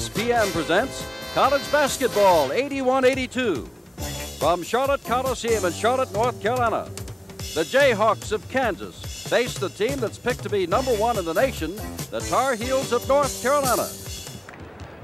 ESPN presents college basketball 81-82. From Charlotte Coliseum in Charlotte, North Carolina, the Jayhawks of Kansas face the team that's picked to be number one in the nation, the Tar Heels of North Carolina.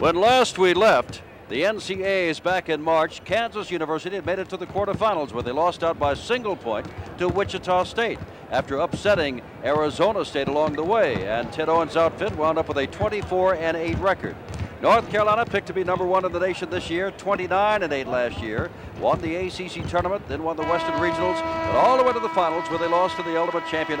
When last we left, the NCAAs back in March, Kansas University had made it to the quarterfinals where they lost out by single point to Wichita State after upsetting Arizona State along the way. And Ted Owens' outfit wound up with a 24 and 8 record. North Carolina picked to be number one in the nation this year, 29 and 8 last year. Won the ACC tournament, then won the Western Regionals, but all the way to the finals where they lost to the ultimate champion,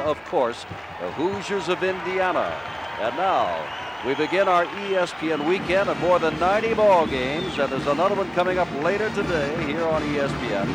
of course, the Hoosiers of Indiana. And now we begin our ESPN weekend of more than 90 ball games, and there's another one coming up later today here on ESPN.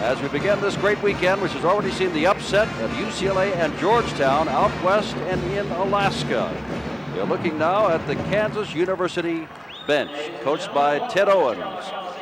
As we begin this great weekend, which has already seen the upset of UCLA and Georgetown out west and in Alaska. You're looking now at the Kansas University bench, coached by Ted Owens,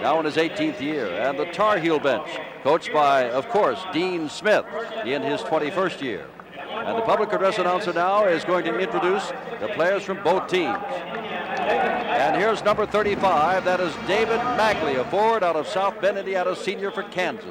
now in his 18th year, and the Tar Heel bench, coached by, of course, Dean Smith in his 21st year. And the public address announcer now is going to introduce the players from both teams. And here's number 35. That is David Magley, a forward out of South Bend, Indiana, senior for Kansas.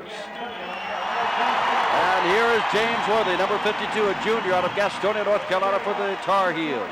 And here is James Worthy, number 52, a junior out of Gastonia, North Carolina for the Tar Heels.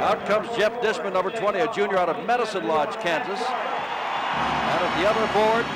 Out comes Jeff Dishman, number 20, a junior out of Medicine Lodge, Kansas. And at the other board,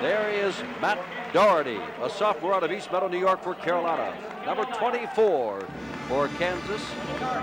there is Matt Doherty, a sophomore out of East Meadow, New York for Carolina. Number 24 for Kansas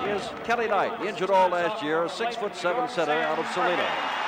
is Kelly Knight, injured all last year, six foot seven center out of Salina.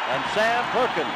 And Sam Perkins,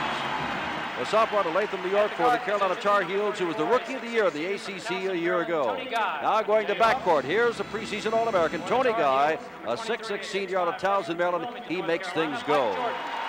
a sophomore of Latham, New York for the Carolina Tar Heels, who was the Rookie of the Year of the ACC a year ago. Now going to backcourt. Here's the preseason All-American, Tony Guy, a 6'6 senior out of Towson, Maryland. He makes things go.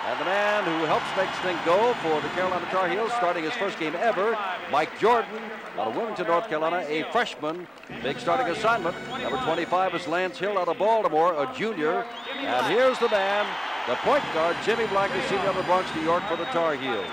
And the man who helps make things go for the Carolina Tar Heels, starting his first game ever, Mike Jordan, out of Wilmington, North Carolina, a freshman. Big starting assignment. Number 25 is Lance Hill out of Baltimore, a junior. And here's the man, the point guard, Jimmy Black, a senior out of Bronx, New York for the Tar Heels.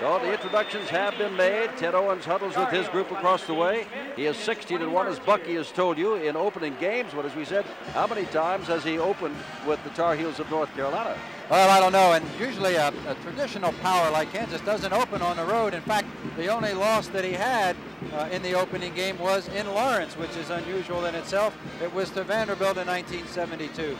So the introductions have been made. Ted Owens huddles with his group across the way. He is 16 and 1, as Bucky has told you, in opening games. But as we said, how many times has he opened with the Tar Heels of North Carolina? Well, I don't know. And usually a, a, traditional power like Kansas doesn't open on the road. In fact, the only loss that he had uh, in the opening game was in Lawrence, which is unusual in itself. It was to Vanderbilt in 1972.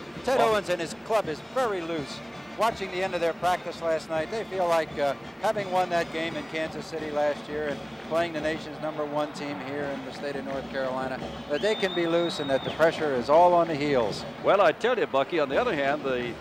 Ted oh. Owens and his club is very loose watching the end of their practice last night, they feel like uh, having won that game in Kansas City last year and playing the nation's number one team here in the state of North Carolina, that they can be loose and that the pressure is all on the heels. Well, I tell you, Bucky, on the other hand, the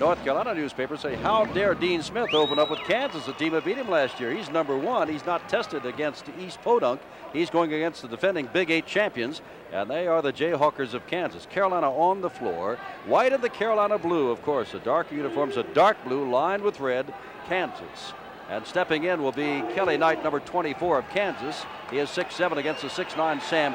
North Carolina newspapers say, how dare Dean Smith open up with Kansas, the team that beat him last year. He's number one. He's not tested against East Podunk. He's going against the defending Big Eight champions, and they are the Jayhawkers of Kansas. Carolina on the floor. White and the Carolina blue, of course. The dark uniforms, a dark blue lined with red. Kansas. And stepping in will be Kelly Knight, number 24 of Kansas. He is 6'7 against the 6'9 Sam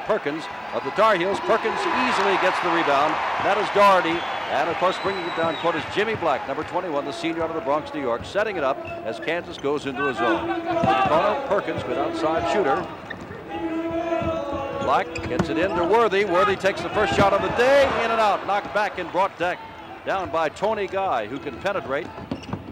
Perkins of the Tar Heels. Perkins easily gets the rebound. That is Doherty. And of course, bringing it down court is Jimmy Black, number 21, the senior out of the Bronx, New York, setting it up as Kansas goes into a zone. Corner, Perkins, good outside shooter. Black gets it into Worthy. Worthy takes the first shot of the day, in and out, knocked back and brought back down by Tony Guy, who can penetrate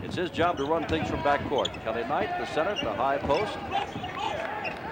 it's his job to run things from backcourt. Kelly Knight, the center, the high post.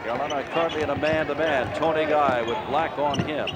Carolina currently in a man-to-man. -man. Tony Guy with Black on him.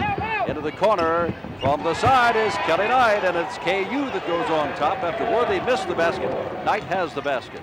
Into the corner from the side is Kelly Knight, and it's KU that goes on top after Worthy missed the basket. Knight has the basket.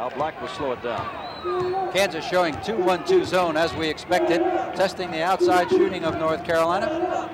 Now Black will slow it down. Kansas showing 2-1-2 zone as we expected, testing the outside shooting of North Carolina.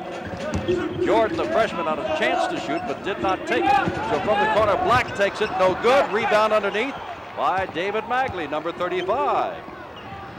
Jordan, the freshman, had a chance to shoot, but did not take it. So from the corner, Black takes it, no good. Rebound underneath by David Magley, number 35.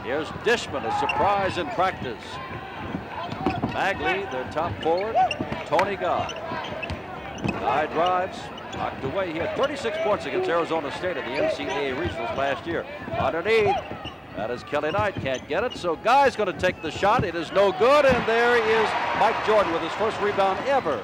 Here's Dishman, a surprise in practice. Magley, their top forward, Tony Guy. Guy drives, knocked away. He had 36 points against Arizona State in the NCAA regionals last year. Underneath, that is Kelly Knight, can't get it, so Guy's going to take the shot. It is no good, and there is Mike Jordan with his first rebound ever.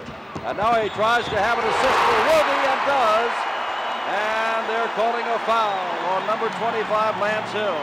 And now he tries to have an assist for Worthy and does. And they're calling a foul on number 25, Lance Hill.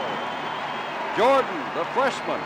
Jordan, the freshman,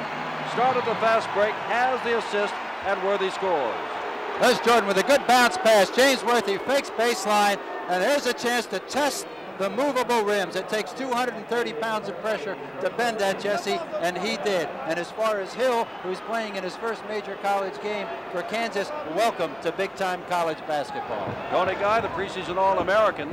started the fast break, has the assist, and Worthy scores. There's Jordan with a good bounce pass. James Worthy fakes baseline, and there's a chance to test the movable rims. It takes 230 pounds of pressure to bend that, Jesse, and he did. And as far as Hill, who's playing in his first major college game for Kansas, welcome to big-time college basketball. Tony Guy, the preseason All-American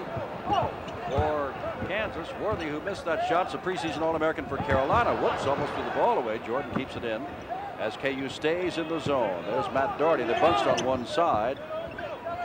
for Kansas. Worthy, who missed that shot, is a preseason All-American for Carolina. Whoops, almost threw the ball away. Jordan keeps it in as KU stays in the zone. There's Matt Doherty, the bunched on one side.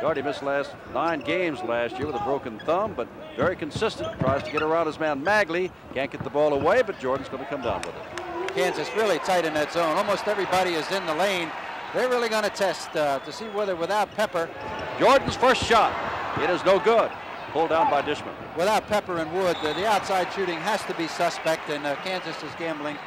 Doherty missed last nine games last year with a broken thumb, but very consistent. Tries to get around his man Magley. Can't get the ball away, but Jordan's going to come down with it. Kansas really tight in that zone. Almost everybody is in the lane. They're really going to test uh, to see whether without Pepper. Jordan's first shot. It is no good. Pulled down by Dishman. Without Pepper and Wood, the, the outside shooting has to be suspect, and uh, Kansas is gambling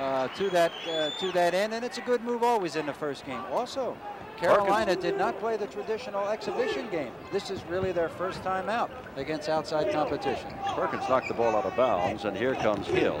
uh, to that uh, to that end, and it's a good move always in the first game. Also, Carolina did not play the traditional exhibition game. This is really their first time out against outside competition. Perkins knocked the ball out of bounds, and here comes Hill.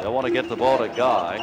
They'll want to get the ball to Guy.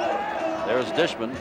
There's Dishman.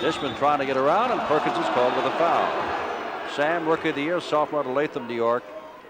Dishman trying to get around, and Perkins is called with a foul. Sam, Rookie of the Year, sophomore to Latham, New York.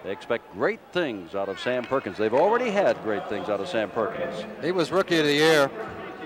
They expect great things out of Sam Perkins. They've already had great things out of Sam Perkins. He was Rookie of the Year.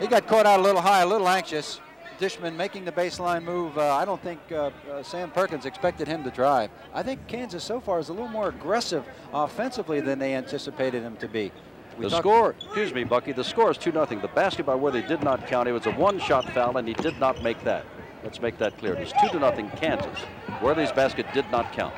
He got caught out a little high, a little anxious. Dishman making the baseline move. Uh, I don't think uh, uh, Sam Perkins expected him to drive. I think Kansas so far is a little more aggressive offensively than they anticipated him to be. We the score, excuse me, Bucky, the score is 2 0. The basketball where they did not count, it was a one shot foul, and he did not make that. Let's make that clear. It is 2 to nothing Kansas. Worthy's basket did not count.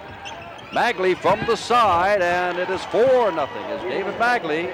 Magley from the side, and it is 4 nothing as David Magley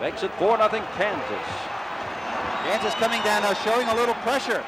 makes it 4 nothing Kansas. Kansas coming down now, showing a little pressure,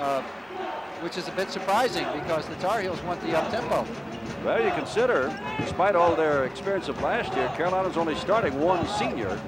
uh, which is a bit surprising because the Tar Heels want the up tempo. Well, you consider, despite all their experience of last year, Carolina's only starting one senior.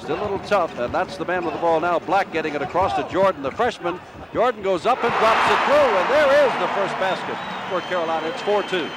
Still a little tough, and that's the man with the ball now. Black getting it across to Jordan, the freshman. Jordan goes up and drops it through, and there is the first basket for Carolina. It's 4-2.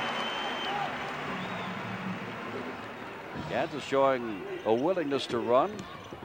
Kansas showing a willingness to run.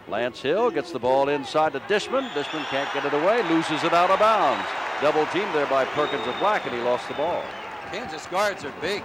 Lance Hill gets the ball inside to Dishman. Dishman can't get it away, loses it out of bounds. Double team there by Perkins and Black, and he lost the ball. Kansas guards are big.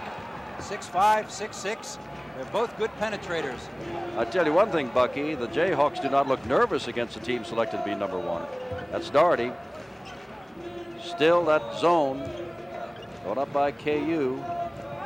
6'5", 6'6". They're both good penetrators. I tell you one thing, Bucky, the Jayhawks do not look nervous against a team selected to be number one. That's Doherty. Still that zone. Going up by KU.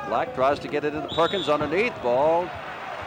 Black tries to get it into Perkins underneath ball.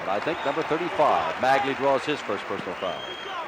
But I think number 35, Magley draws his first personal foul.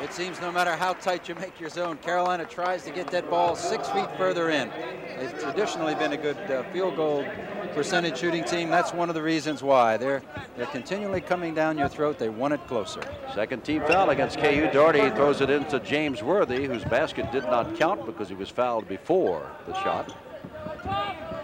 It seems no matter how tight you make your zone, Carolina tries to get that ball six feet further in. They've traditionally been a good uh, field goal percentage shooting team. That's one of the reasons why. They're, they're continually coming down your throat. They want it closer. Second team foul against KU. Doherty throws it into James Worthy, whose basket did not count because he was fouled before the shot.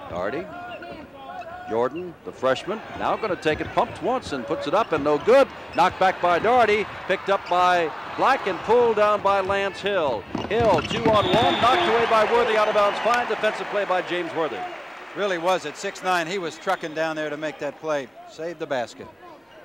Doherty Jordan, the freshman, now going to take it, pumped once and puts it up and no good. Knocked back by Doherty, picked up by Black and pulled down by Lance Hill. Hill, two on one, knocked away by Worthy out of bounds. Fine defensive play by James Worthy. Really was at 6'9". He was trucking down there to make that play. Saved the basket.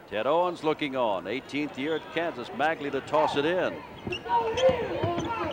Ted Owens looking on. 18th year at Kansas. Magley to toss it in.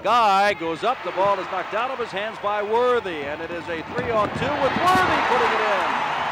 Guy goes up. The ball is knocked out of his hands by Worthy. And it is a three on two with Worthy putting it in.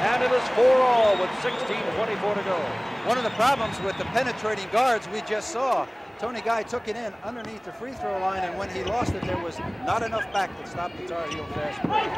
And it is four all with 16.24 to go. One of the problems with the penetrating guards we just saw, Tony Guy took it in underneath the free throw line, and when he lost it, there was not enough back to stop the Tar Heel fast break.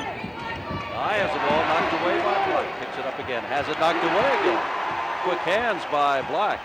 Guy has the ball knocked away by Black. Picks it up again. Has it knocked away again. Quick hands by Black.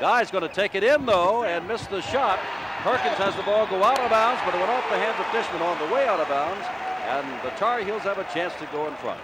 Guy's going to take it in, though, and miss the shot. Perkins has the ball go out of bounds, but it went off the hands of Dishman on the way out of bounds, and the Tar Heels have a chance to go in front.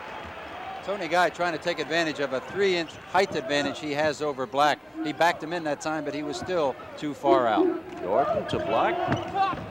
Tony Guy trying to take advantage of a three-inch height advantage he has over Black. He backed him in that time, but he was still too far out. Jordan to Black.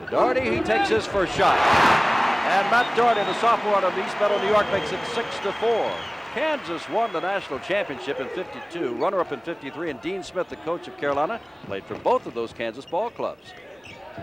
Doherty, he takes his first shot. And Matt Doherty, the sophomore out of East Meadow, New York, makes it 6 to four. Kansas won the national championship in 52, runner-up in 53, and Dean Smith, the coach of Carolina, played for both of those Kansas ball clubs.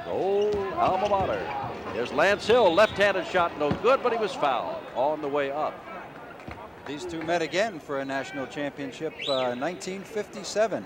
Old alma mater. Here's Lance Hill, left-handed shot, no good, but he was fouled on the way up. These two met again for a national championship uh, 1957.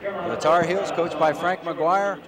The Tar Heels, coached by Frank McGuire,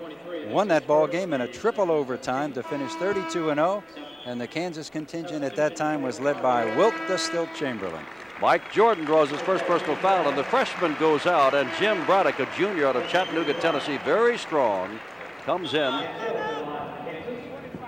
won that ball game in a triple overtime to finish 32-0, and the Kansas contingent at that time was led by Wilt the Stilt Chamberlain. Mike Jordan draws his first personal foul, and the freshman goes out, and Jim Braddock, a junior out of Chattanooga, Tennessee, very strong, comes in.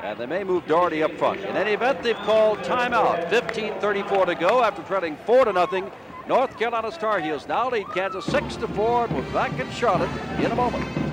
And they may move Doherty up front. In any event, they've called timeout. 15:34 to go after trailing four to nothing. North Carolina Tar Heels now lead Kansas six to four, and we're back in Charlotte in a moment.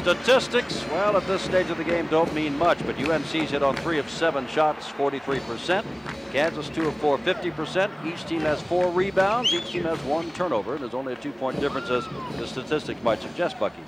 Statistics, well, at this stage of the game don't mean much, but UNC's hit on three of seven shots, 43%. Kansas, two of four, 50%. Each team has four rebounds. Each team has one turnover. And there's only a two-point difference, as the statistics might suggest, Bucky.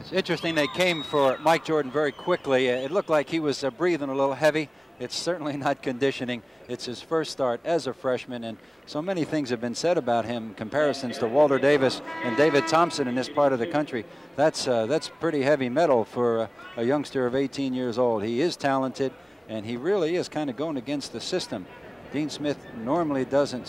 It's interesting they came for Mike Jordan very quickly. It looked like he was uh, breathing a little heavy. It's certainly not conditioning. It's his first start as a freshman, and so many things have been said about him. Comparisons to Walter Davis and David Thompson in this part of the country. That's uh, that's pretty heavy metal for a, a youngster of 18 years old. He is talented, and he really is kind of going against the system. Dean Smith normally doesn't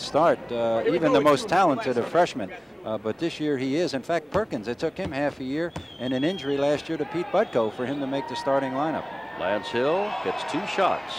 start uh, even the most talented of freshmen, uh, but this year he is. In fact, Perkins, it took him half a year and an injury last year to Pete Budko for him to make the starting lineup. Lance Hill gets two shots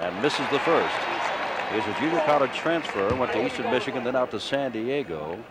and misses the first. He's a junior college transfer, went to Eastern Michigan, then out to San Diego,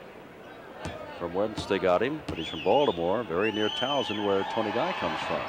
from whence they got him. But he's from Baltimore, very near Towson, where Tony Guy comes from.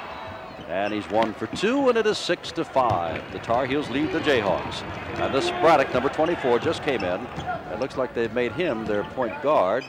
And he's one for two, and it is six to five. The Tar Heels lead the Jayhawks. And this Braddock, number 24, just came in. It looks like they've made him their point guard,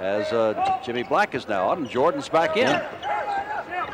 as uh, Jimmy Black is now out, and Jordan's back in.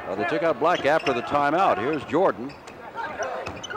Well, they took out Black after the timeout. Here's Jordan.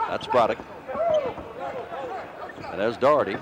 That's Braddock. And there's Doherty.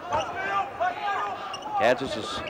Kansas is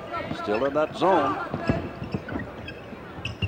still in that zone.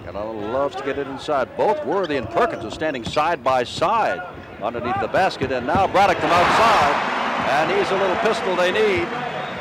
Carolina loves to get it inside. Both Worthy and Perkins are standing side by side underneath the basket. And now Braddock from outside. And he's a little pistol they need.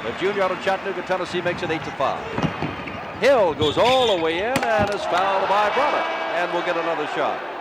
The junior out of Chattanooga, Tennessee makes it 8 to 5. Hill goes all the way in and is fouled by Braddock. And we'll get another shot.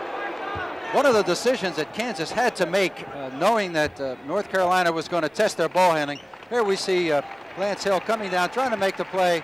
One of the decisions that Kansas had to make, uh, knowing that uh, North Carolina was going to test their ball handling. Here we see uh, Lance Hill coming down, trying to make the play.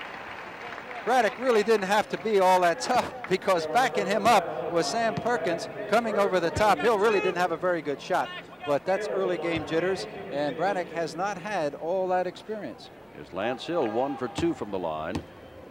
Braddock really didn't have to be all that tough because backing him up was Sam Perkins coming over the top. Hill really didn't have a very good shot, but that's early game jitters, and Braddock has not had all that experience. Here's Lance Hill, one for two from the line.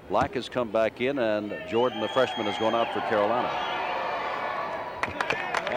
Black has come back in, and Jordan, the freshman, has gone out for Carolina.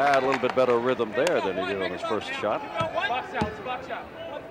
Had a little bit better rhythm there than he did on his first shot.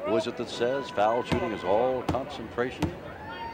Who is it that says foul shooting is all concentration?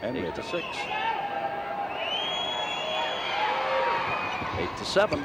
And eight to six. Eight to seven.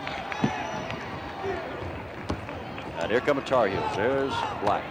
And here come the Tar Heels. There's Black.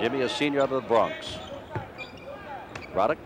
Jimmy, a senior out of the Bronx. Braddock.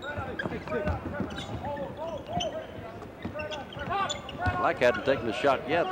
Black hadn't taken the shot yet.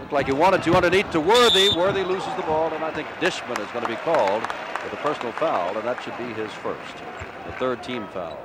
Looked like he wanted to underneath to Worthy. Worthy loses the ball, and I think Dishman is going to be called with a personal foul, and that should be his first, the third team foul.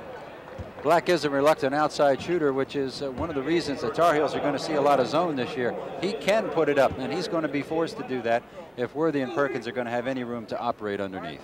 Black is a reluctant outside shooter, which is uh, one of the reasons the Tar Heels are going to see a lot of zone this year. He can put it up, and he's going to be forced to do that if Worthy and Perkins are going to have any room to operate underneath.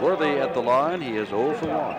Worthy at the line. He is 0 for 1.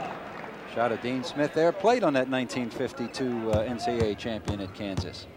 Shot of Dean Smith there. Played on that 1952 uh, NCAA champion at Kansas.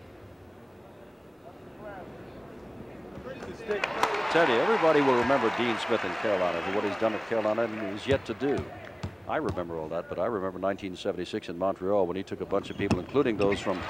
Tell you, everybody will remember Dean Smith in Carolina for what he's done at Carolina and he's yet to do. I remember all that, but I remember 1976 in Montreal when he took a bunch of people, including those from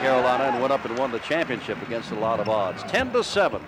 Carolina, and went up and won the championship against a lot of odds. 10 to 7.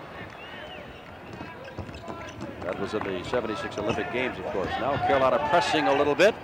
That was in the 76 Olympic Games, of course. Now Carolina pressing a little bit.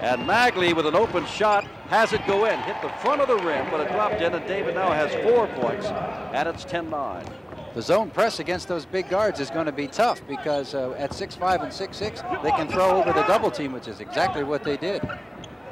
And Magley with an open shot has it go in. Hit the front of the rim, but it dropped in, and David now has four points, and it's 10-9 the zone press against those big guards is going to be tough because uh, at 6'5 and 6'6, they can throw over the double team, which is exactly what they did.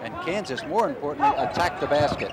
And Kansas, more importantly, attacked the basket.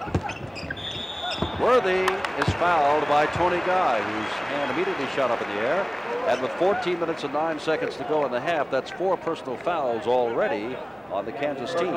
Worthy is fouled by Tony Guy, whose hand immediately shot up in the air. And with 14 minutes and 9 seconds to go in the half, that's four personal fouls already on the Kansas team.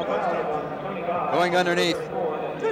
Going underneath,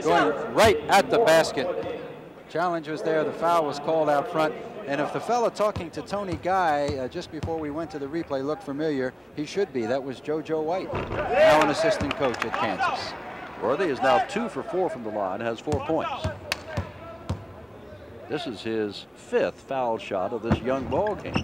going right at the basket. Challenge was there. The foul was called out front. And if the fellow talking to Tony Guy uh, just before we went to the replay looked familiar, he should be. That was JoJo White, now an assistant coach at Kansas. Worthy is now two for four from the line, has four points. This is his fifth foul shot of this young ball game.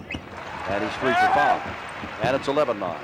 And he's three for five. And it's 11-9.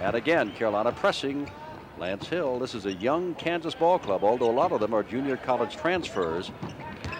And again, Carolina pressing Lance Hill. This is a young Kansas ball club, although a lot of them are junior college transfers.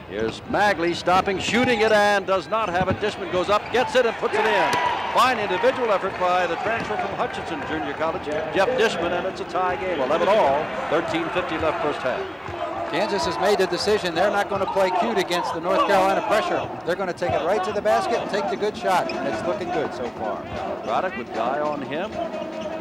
Here's Magley stopping, shooting it, and does not have it. Dishman goes up, gets it, and puts it in. Fine individual effort by the transfer from Hutchinson Junior College, Jeff Dishman, and it's a tie game. 11 all, 13.50 left first half. Kansas has made the decision they're not going to play cute against the North Carolina pressure. They're going to take it right to the basket and take the good shot, and it's looking good so far. Braddock with Guy on him.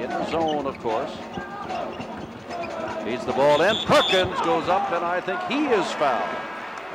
In the zone, of course. Feeds the ball in. Perkins goes up, and I think he is fouled.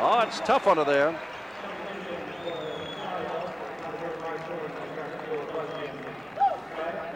Oh, it's tough under there.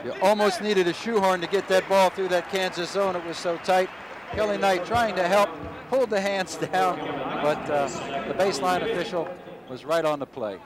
You almost needed a shoehorn to get that ball through that Kansas zone. It was so tight. Kelly Knight trying to help, pulled the hands down, but uh, the baseline official was right on the play.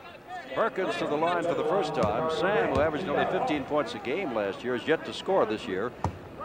Perkins to the line for the first time. Sam, who averaged only 15 points a game last year, is yet to score this year.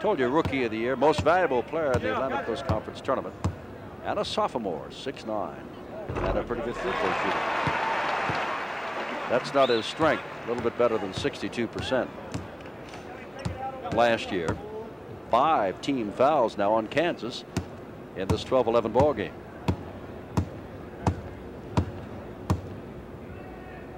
Told you, rookie of the year, most valuable player in the Atlantic Coast Conference tournament. And a sophomore, 6'9", and a pretty good throw shooter. That's not his strength, a little bit better than 62% last year five team fouls now on Kansas in this 12-11 ball game.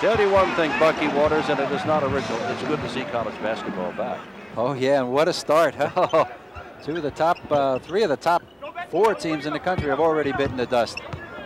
Tell you one thing, Bucky Waters, and it is not original. It's good to see college basketball back. Oh yeah, and what a start! Huh? Two of the top, uh, three of the top four teams in the country have already bitten the dust,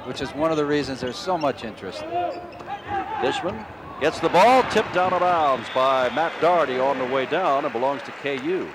which is one of the reasons there's so much interest. Dishman Gets the ball tipped down of bounds by Matt Doherty on the way down and belongs to KU.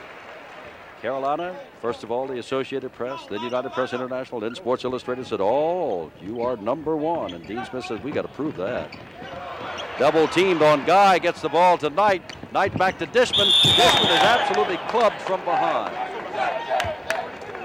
Carolina, first of all, the Associated Press, then United Press International, then Sports Illustrated said, oh, you are number one. And Dean Smith says, we got to prove that. Double teamed on Guy, gets the ball to Knight. Knight back to Dishman. Dishman is absolutely clubbed from behind.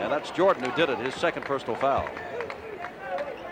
And that's Jordan who did it, his second personal foul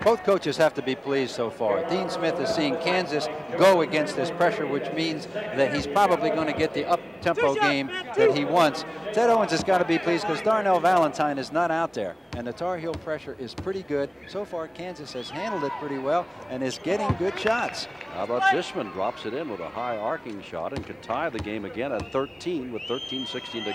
both coaches have to be pleased so far. Dean Smith is seeing Kansas go against this pressure, which means that he's probably going to get the up-tempo game that he wants. Ted Owens has got to be pleased because Darnell Valentine is not out there, and the Tar Heel pressure is pretty good. So far, Kansas has handled it pretty well and is getting good shots. How about Dishman drops it in with a high arcing shot and can tie the game again at 13 with 13-16 to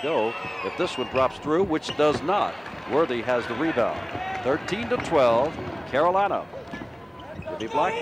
go. If this one drops through, which does not, Worthy has the rebound. 13 to 12, Carolina. Jimmy Black.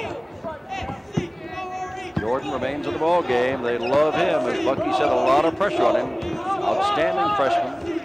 Jordan remains in the ball game. They love him. As Bucky said, a lot of pressure on him. Outstanding freshman.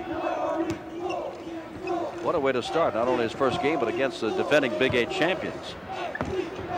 What a way to start. Not only his first game, but against the defending Big Eight champions.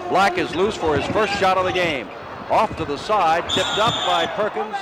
Black is loose for his first shot of the game. Off to the side, tipped up by Perkins.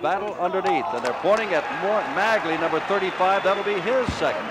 Battle underneath, and they're pointing at Mort Magley, number 35. That'll be his second.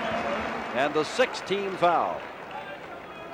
And the 16 foul.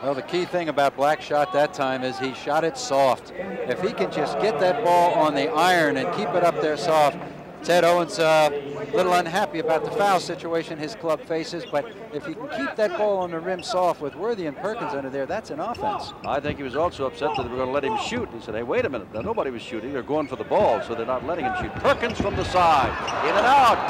Well, the key thing about Black shot that time is he shot it soft. If he can just get that ball on the iron and keep it up there soft, Ted Owens uh, a little unhappy about the foul situation his club faces, but if he can keep that ball on the rim soft with Worthy and Perkins under there, that's an offense. I think he was also upset that they were going to let him shoot. He said, hey, wait a minute. Now, nobody was shooting. They're going for the ball, so they're not letting him shoot. Perkins from the side. In and out.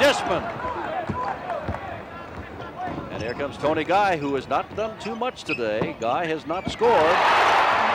Dishman and here comes Tony Guy, who has not done too much today. Guy has not scored.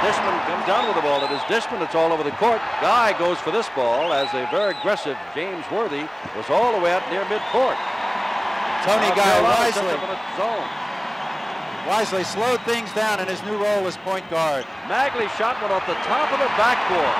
Dishman comes down with the ball. It is Dishman that's all over the court. Guy goes for this ball as a very aggressive James Worthy was all the way up near midcourt. Tony Guy wisely, wisely slowed things down in his new role as point guard. Magley shot one off the top of the backboard.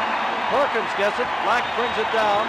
Perkins gets it. Black brings it down.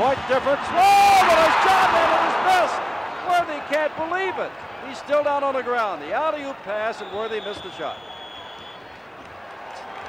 Point difference. Oh, what a shot! And it is missed. Worthy can't believe it. He's still down on the ground. The alley-oop pass, and Worthy missed the shot.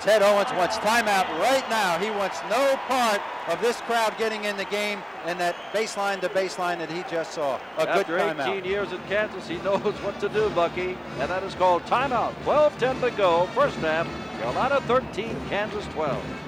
Ted Owens wants timeout right now. He wants no part of this crowd getting in the game and that baseline to baseline that he just saw. A After good timeout. 18 years in Kansas, he knows what to do, Bucky, and that is called timeout. 12-10 to go, first half. Carolina 13, Kansas 12.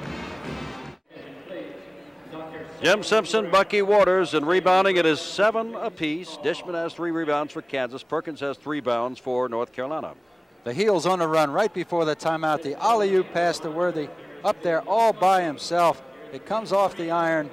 Jim Simpson, Bucky Waters, and rebounding it is seven apiece. Dishman has three rebounds for Kansas. Perkins has three rebounds for North Carolina. The heels on the run right before the timeout. The alley-oop pass to Worthy up there all by himself. It comes off the iron.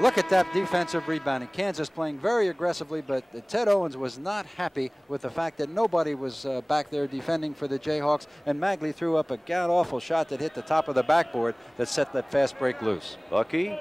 Look at that defensive rebounding. Kansas playing very aggressively, but Ted Owens was not happy with the fact that nobody was uh, back there defending for the Jayhawks, and Magley threw up a god-awful shot that hit the top of the backboard that set that fast break loose. Bucky,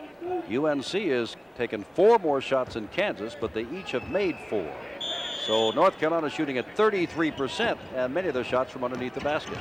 UNC has taken four more shots in Kansas, but they each have made four. So North Carolina shooting at 33%, and many of their shots from underneath the basket.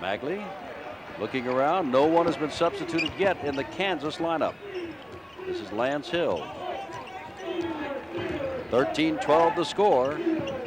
Magley looking around. No one has been substituted yet in the Kansas lineup. This is Lance Hill. 13-12 the score.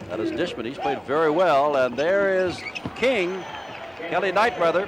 That is Dishman. He's played very well. And there is King, Kelly Knight, brother,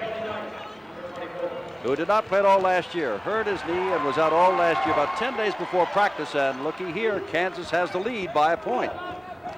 who did not play at all last year. Hurt his knee and was out all last year, about 10 days before practice. And looky here, Kansas has the lead by a point.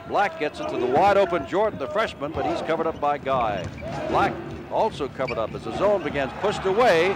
Black gets it to the wide open Jordan, the freshman, but he's covered up by Guy. Black also covered up as the zone begins pushed away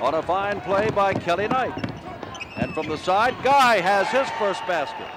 on a fine play by Kelly Knight. And from the side, Guy has his first basket.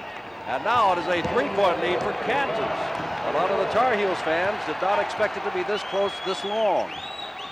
And now it is a three-point lead for Kansas. A lot of the Tar Heels fans did not expect it to be this close this long.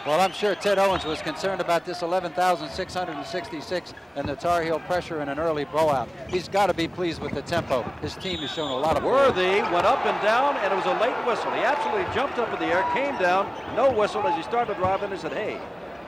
Well, I'm sure Ted Owens was concerned about this 11,666 and the Tar Heel pressure in an early blowout. He's got to be pleased with the tempo. His team has shown a lot of Worthy went up and down, and it was a late whistle. He absolutely jumped up in the air, came down, no whistle as he started driving. He said, hey,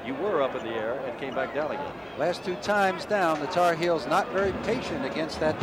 you were up in the air and came back down again. Last two times down, the Tar Heels not very patient against that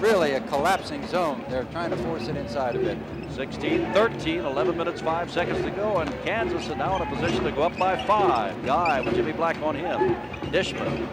really a collapsing zone. They're trying to force it inside a bit. 16-13, 11 minutes, 5 seconds to go, and Kansas is now in a position to go up by 5. Guy with Jimmy Black on him. Dishman.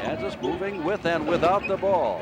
Kansas moving with and without the ball.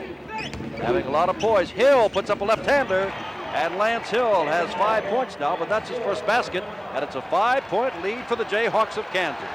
Having a lot of poise. Hill puts up a left-hander, and Lance Hill has five points now, but that's his first basket, and it's a five-point lead for the Jayhawks of Kansas.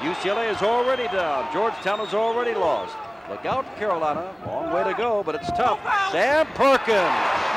UCLA is already down. Georgetown is already lost. Look out, Carolina. Long way to go, but it's tough. Sam Perkins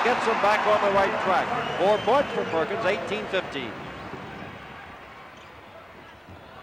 gets them back on the right track. Four points for Perkins, 18-15.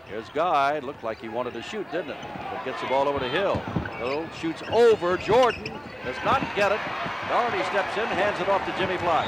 Here's Guy. Looked like he wanted to shoot, didn't it? But gets the ball over to Hill. Hill shoots over. Jordan does not get it. Doherty steps in, hands it off to Jimmy Black.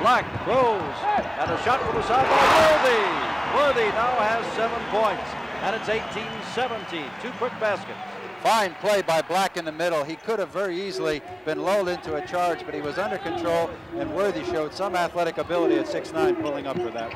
Black throws, and a shot from the side by Worthy. Worthy now has seven points, and it's 18-17. Two quick baskets. Fine play by Black in the middle. He could have very easily been lulled into a charge, but he was under control, and Worthy showed some athletic ability at 6'9", pulling up for that.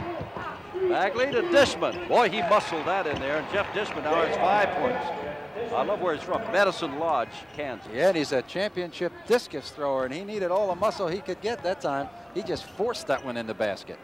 Magley to Dishman. Boy, he muscled that in there, and Jeff Dishman now has five points. I love where he's from, Medicine Lodge, Kansas. Yeah, and he's a championship discus thrower, and he needed all the muscle he could get that time. He just forced that one in the basket.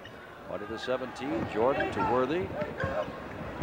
20 to 17, Jordan to Worthy.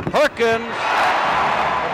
Perkins,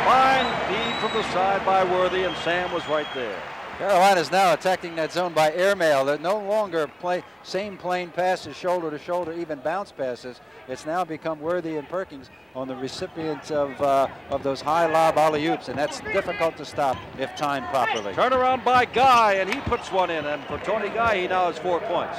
fine feed from the side by Worthy, and Sam was right there. Carolina is now attacking that zone by airmail. They're no longer play same plane passes, shoulder to shoulder, even bounce passes. It's now become Worthy and Perkins on the recipients of uh, of those high lob alley oops, and that's difficult to stop if timed properly. Turnaround by Guy, and he puts one in. And for Tony Guy, he now has four points.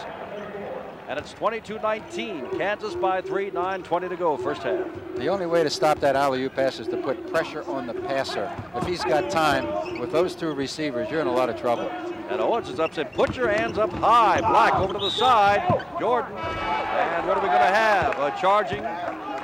And it's 22-19. Kansas by three, 9-20 to go, first half. The only way to stop that alley-oop pass is to put pressure on the passer. If he's got time with those two receivers, you're in a lot of trouble. And Owens is up saying, put your hands up high. Black over to the side. Jordan. And what are we going to have? A charging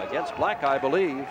against Black, I believe.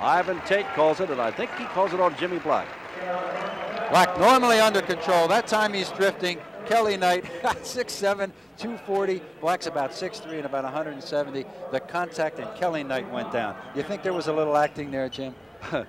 Ivan Tate calls it, and I think he calls it on Jimmy Black. Black normally under control. That time he's drifting. Kelly Knight, 6'7", 240. Black's about 6'3", and about 170. The contact and Kelly Knight went down. You think there was a little acting there, Jim?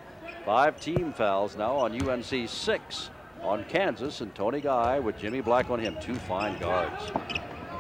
Five team fouls now on UNC, six on Kansas, and Tony Guy with Jimmy Black on him. Two fine guards.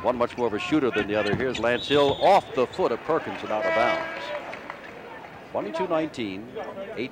One much more of a shooter than the other. Here's Lance Hill off the foot of Perkins and out of bounds. 22-19,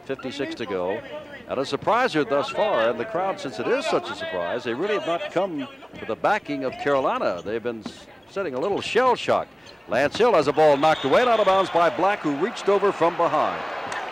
8.56 to go. And a surpriser thus far, and the crowd, since it is such a surprise, they really have not come to the backing of Carolina. They've been setting a little shell shock. Lance Hill has a ball knocked away and out of bounds by Black, who reached over from behind.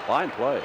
Fine play.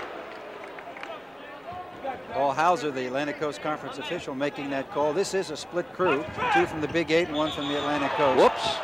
Paul Hauser, the Atlantic Coast Conference official, making that call. This is a split crew, two from the Big Eight and one from the Atlantic Coast. Whoops.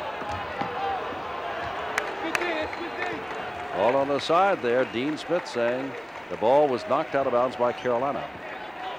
All on the side there, Dean Smith saying the ball was knocked out of bounds by Carolina.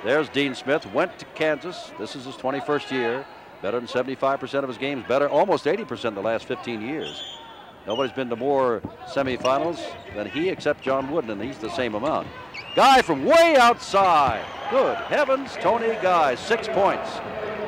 There's Dean Smith, went to Kansas. This is his 21st year. Better than 75% of his games, better almost 80% the last 15 years. Nobody's been to more semifinals than he except John Wooden, and he's the same amount. Guy from way outside. Good heavens, Tony Guy, six points.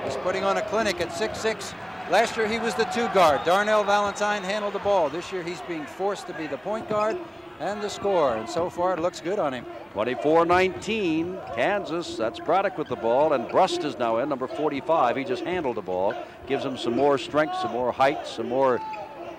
He's putting on a clinic at six-six. Last year he was the two guard. Darnell Valentine handled the ball. This year he's being forced to be the point guard and the score. And so far, it looks good on him. 24-19, Kansas. That's Braddock with the ball, and Brust is now in, number 45. He just handled the ball. Gives him some more strength, some more height, some more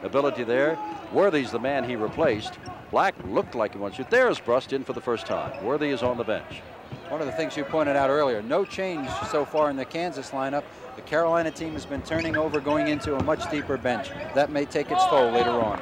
ability there. Worthy's the man he replaced. Black looked like he wants to. There's Brust in for the first time. Worthy is on the bench. One of the things you pointed out earlier, no change so far in the Kansas lineup. The Carolina team has been turning over going into a much deeper bench. That may take its toll later on.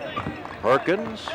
Perkins,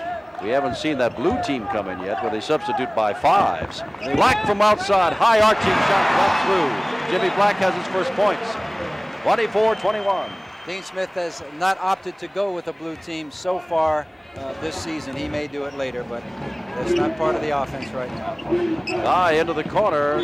we haven't seen that blue team come in yet where they substitute by fives. Black from outside, high arching shot dropped through. Jimmy Black has his first points. 24-21. Dean Smith has not opted to go with a blue team so far uh, this season. He may do it later, but that's not part of the offense right now. Guy into the corner.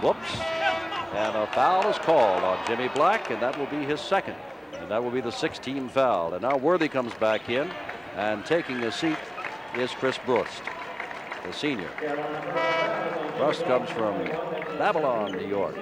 Whoops. And a foul is called on Jimmy Black, and that will be his second. And that will be the 16 foul. And now Worthy comes back in. And taking a seat is Chris Brust, the senior. Brust comes from Babylon, New York.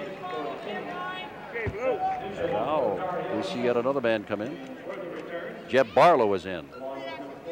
And now we see yet another man come in. Jeb Barlow is in.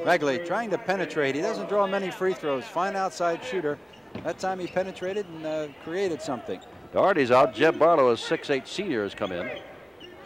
Regley trying to penetrate. He doesn't draw many free throws. Fine outside shooter. That time he penetrated and uh, created something. Doherty's out. Jeb Barlow, a 6'8 senior, has come in.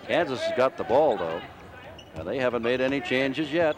Kansas has got the ball, though. And they haven't made any changes yet.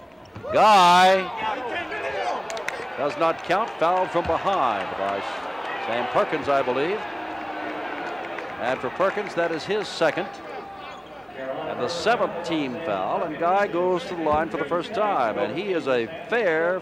Guy does not count. Foul from behind by Sam Perkins, I believe. And for Perkins, that is his second. And the seventh team foul. And Guy goes to the line for the first time. And he is a fair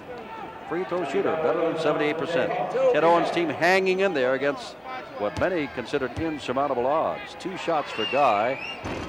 free throw shooter, better than 78%. Ted Owens' team hanging in there against what many considered insurmountable odds. Two shots for Guy,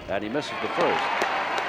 and he misses the first.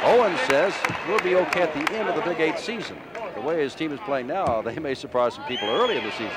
Owens says we'll be okay at the end of the Big Eight season. The way his team is playing now, they may surprise some people early in the season.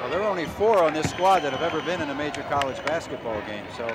Well, there are only four on this squad that have ever been in a major college basketball game, so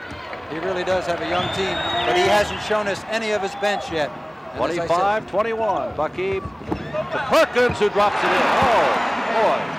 he really does have a young team, but he hasn't shown us any of his bench yet. 25-21, Bucky to Perkins, who drops it in. Oh, boy.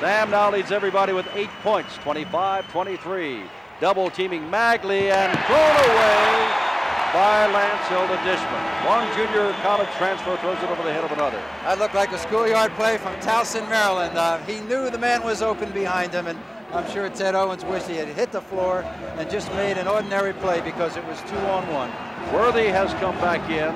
Sam now leads everybody with eight points, 25-23. Double teaming Magley and thrown away by Lance Hilda Dishman. One junior college transfer throws it over the head of another. That looked like a schoolyard play from Towson, Maryland. Uh, he knew the man was open behind him, and I'm sure Ted Owens wished he had hit the floor and just made an ordinary play because it was two on one. Worthy has come back in.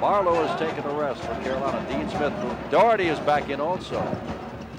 Barlow has taken a rest for Carolina. Dean Smith. Doherty is back in also.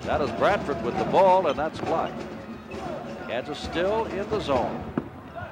That is Braddock with the ball, and that's Black. Kansas still in the zone.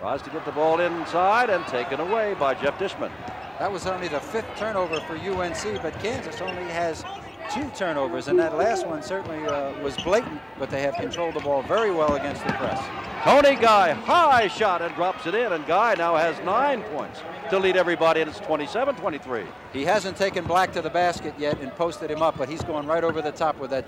Tries to get the ball inside and taken away by Jeff Dishman. That was only the fifth turnover for UNC, but Kansas only has two turnovers, and that last one certainly uh, was blatant, but they have controlled the ball very well against the press. Tony Guy, high shot and drops it in, and Guy now has nine points to lead everybody, and it's 27-23. He hasn't taken Black to the basket yet and posted him up, but he's going right over the top with that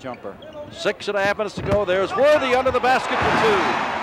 jumper. Six and a half minutes to go. There's Worthy under the basket for two.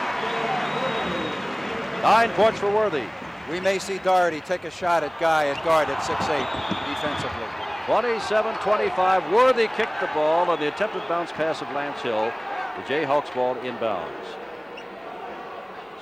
Nine points for Worthy. We may see Doherty take a shot at Guy at guard at 6'8 defensively. 27-25. Worthy kicked the ball on the attempted bounce pass of Lance Hill. The Jayhawks ball inbounds.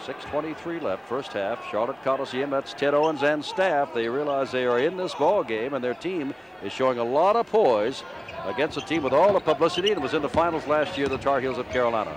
6.23 left, first half. Charlotte Coliseum, that's Ted Owens and staff. They realize they are in this ball game, and their team is showing a lot of poise against a team with all the publicity and was in the finals last year, the Tar Heels of Carolina.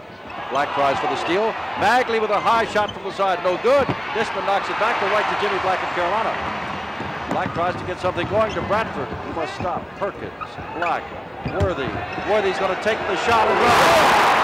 Black tries for the steal. Magley with a high shot from the side, no good. Dishman knocks it back to right to Jimmy Black of Carolina. Black tries to get something going to Braddock. He must stop. Perkins, Black, Worthy. Worthy's going to take the shot and run.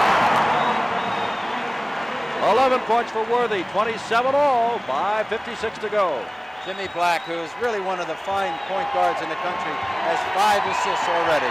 11 points for Worthy, 27 all, 5.56 to go. Jimmy Black, who is really one of the fine point guards in the country, has five assists already.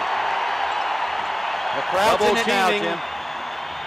The crowd's Double in it now. Jim.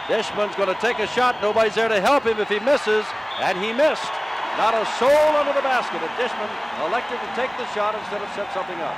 Dishman's going to take a shot. Nobody's there to help him if he misses, and he missed. Not a soul under the basket, and Dishman elected to take the shot instead of set something up.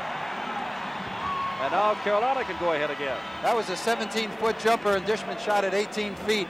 And now Carolina can go ahead again. That was a 17-foot jumper, and Dishman shot at 18 feet.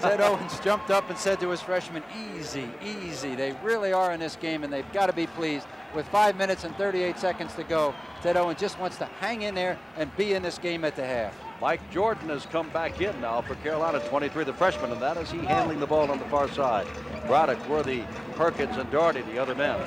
Ted Owens jumped up and said to his freshman, easy, easy. They really are in this game, and they've got to be pleased. With five minutes and 38 seconds to go, Ted Owens just wants to hang in there and be in this game at the half. Mike Jordan has come back in now for Carolina, 23, the freshman, and that is he handling the ball on the far side. Braddock, Worthy, Perkins, and Doherty, the other men.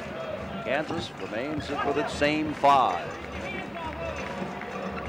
Kansas remains with its same five.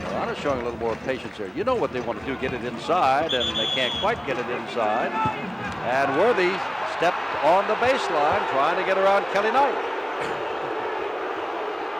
Carolina's showing a little more patience here. You know what they want to do, get it inside, and they can't quite get it inside. And Worthy stepped on the baseline trying to get around Kelly Knight.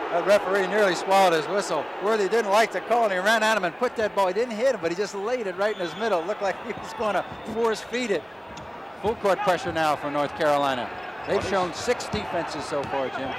That referee nearly swallowed his whistle. Worthy didn't like the call, and he ran at him and put that ball. He didn't hit him, but he just laid it right in his middle. It looked like he was going to force feed it. Full court pressure now for North Carolina. They've shown six defenses so far, Jim.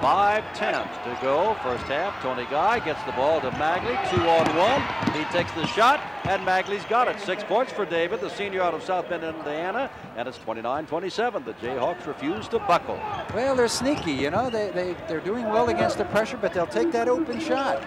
5-10 to go, first half. Tony Guy gets the ball to Magley, two on one. He takes the shot, and Magley's got it. Six points for David, the senior out of South Bend, Indiana, and it's 29-27. The Jayhawks refuse to buckle. Well, they're sneaky, you know. They, they, they're doing well against the pressure, but they'll take that open shot.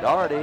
Doherty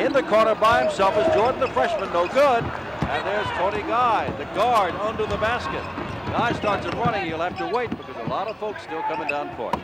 in the corner by himself is Jordan, the freshman, no good. And there's Tony Guy, the guard, under the basket. Guy starts it running. He'll have to wait because a lot of folks still coming down court.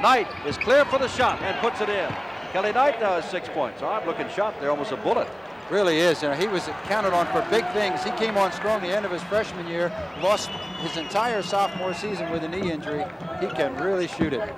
Knight is clear for the shot and puts it in. Kelly Knight now has six points. Odd looking shot there, almost a bullet. Really is. You know, he was counted on for big things. He came on strong the end of his freshman year, lost his entire sophomore season with a knee injury. He can really shoot it.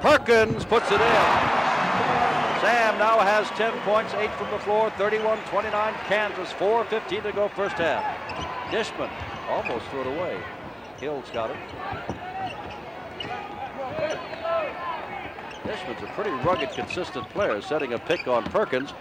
Perkins puts it in. Sam now has 10 points, 8 from the floor, 31-29 Kansas, 4.15 to go first half. Dishman almost threw it away. Hill's got it. Dishman's a pretty rugged, consistent player, setting a pick on Perkins,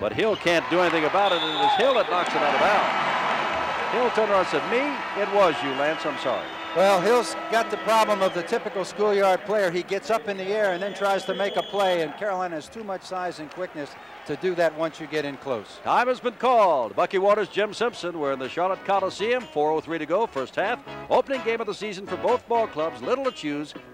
but Hill can't do anything about it, and it is Hill that knocks it out of bounds. Hill turned around and said, me? It was you, Lance, I'm sorry. Well, Hill's got the problem of the typical schoolyard player. He gets up in the air and then tries to make a play, and Carolina has too much size and quickness to do that once you get in close. Time has been called. Bucky Waters, Jim Simpson. We're in the Charlotte Coliseum. 4.03 to go, first half. Opening game of the season for both ball clubs. Little to choose.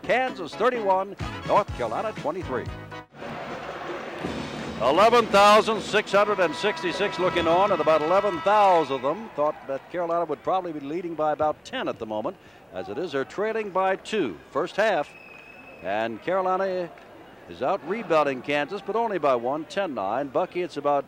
Kansas 31, North Carolina 23. 11,666 looking on, and about 11,000 of them thought that Carolina would probably be leading by about 10 at the moment. As it is, they're trailing by two, first half, and Carolina is out rebounding Kansas, but only by one, 10-9. Bucky, it's about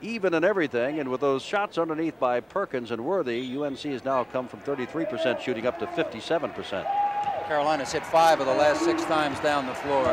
even in everything, and with those shots underneath by Perkins and Worthy, UNC has now come from 33% shooting up to 57%. Carolina's hit five of the last six times down the floor.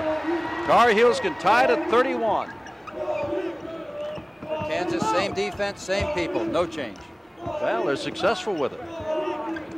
Tar Heels can tie it at 31. Kansas, same defense, same people, no change. Well, they're successful with it.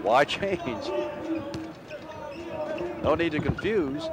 Why change? No need to confuse.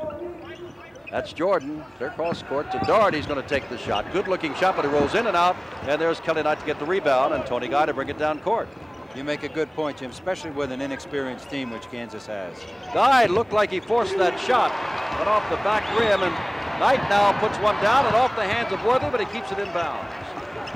That's Jordan. They're cross court to Doherty's going to take the shot. Good looking shot, but it rolls in and out. And there's Kelly Knight to get the rebound and Tony Guy to bring it down court. You make a good point, Jim, especially with an inexperienced team, which Kansas has. Guy looked like he forced that shot. Went off the back rim, and Knight now puts one down and off the hands of Worthy, but he keeps it in bounds.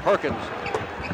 Perkins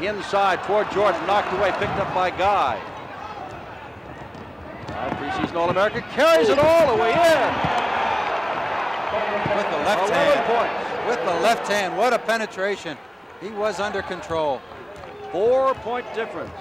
inside toward Jordan, knocked away, picked up by Guy. Guy, preseason All-American, carries it all the way in. With the left hand. Points. With the left hand, what a penetration. He was under control. Four-point difference.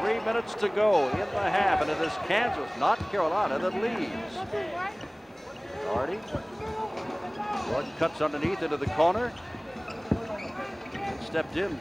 Three minutes to go in the half, and it is Kansas, not Carolina, that leads. Hardy. Jordan cuts underneath into the corner. Stepped in.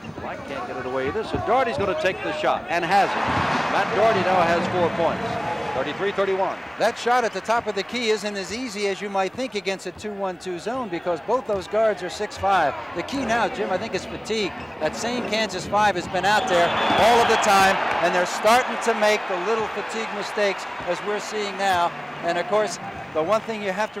Mike can't get it away either, so Doherty's going to take the shot, and has it. Matt Doherty now has four points. 33-31. That shot at the top of the key isn't as easy as you might think against a 2-1-2 zone because both those guards are 6'5". The key now, Jim, I think is fatigue. That same Kansas 5 has been out there all of the time, and they're starting to make the little fatigue mistakes as we're seeing now. And of course, the one thing you have to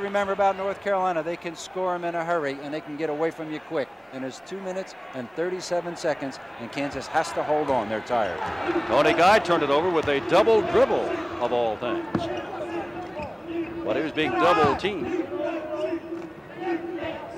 remember about North Carolina, they can score them in a hurry and they can get away from you quick. And it's two minutes and 37 seconds, and Kansas has to hold on. They're tired. Tony Guy turned it over with a double dribble of all things. But he was being double teamed.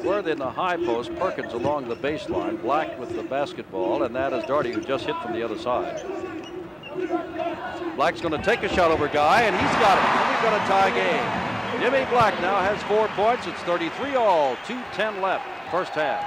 Worth in the high post, Perkins along the baseline, Black with the basketball, and that is Doherty who just hit from the other side. Black's going to take a shot over Guy, and he's got it. He's going to tie game. Jimmy Black now has four points. It's 33 all, 2.10 left, first half.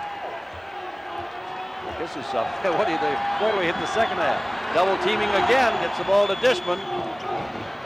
This is something. What do think? Where do we hit the second half? Double teaming again. Gets the ball to Dishman.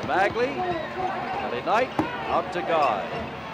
Magley. Kelly Knight. Out to Guy.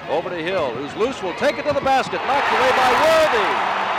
Over to Hill, who's loose, will take it to the basket. Knocked away by Worthy.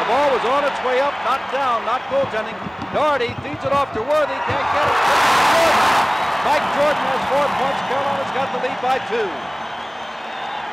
The ball was on its way up, not down, not goaltending. Doherty feeds it off to Worthy. Can't get it. Mike Jordan has four points. Carolina's got the lead by two.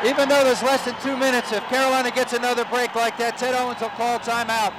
Even though there's less than two minutes, if Carolina gets another break like that, Ted Owens will call timeout.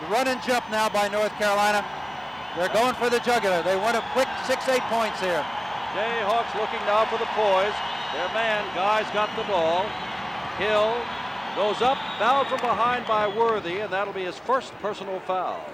The run and jump now by North Carolina. They're going for the jugular. They want a quick six, eight points here. Jayhawks looking now for the poise. Their man, Guy's got the ball. Hill goes up, fouled from behind by Worthy, and that'll be his first personal foul.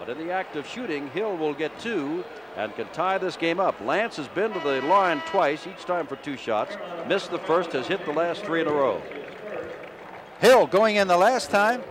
But in the act of shooting, Hill will get two and can tie this game up. Lance has been to the line twice, each time for two shots. Missed the first, has hit the last three in a row. Hill going in the last time.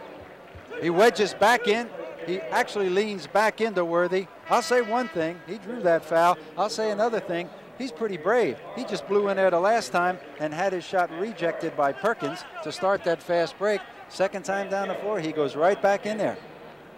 He wedges back in. He actually leans back into Worthy. I'll say one thing. He drew that foul. I'll say another thing. He's pretty brave. He just blew in there the last time and had his shot rejected by Perkins to start that fast break. Second time down the floor, he goes right back in there.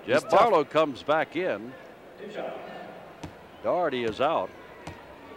Jeff Barlow comes back in. Doherty is out.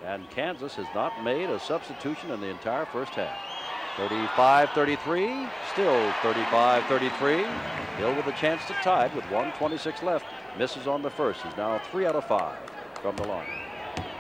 And Kansas has not made a substitution in the entire first half. 35-33, still 35-33. Hill with a chance to tie it with 126 left. Misses on the first. He's now three out of five from the line.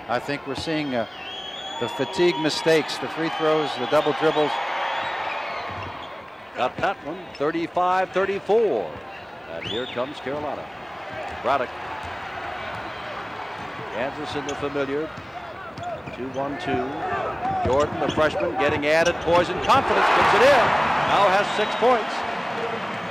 I think we're seeing uh, the fatigue mistakes, the free throws, the double dribbles. Got that one, 35-34. And here comes Carolina. Braddock In the familiar. 2-1-2. Jordan, the freshman, getting added poison confidence, puts it in. Now has six points.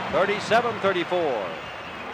37-34.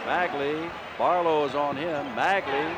Magley, Barlow is on him. Magley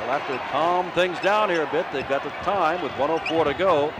will have to calm things down here a bit. They've got the time with 104 to go.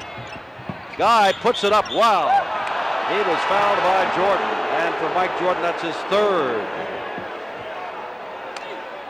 Guy puts it up. Wow. He was fouled by Jordan. And for Mike Jordan, that's his third.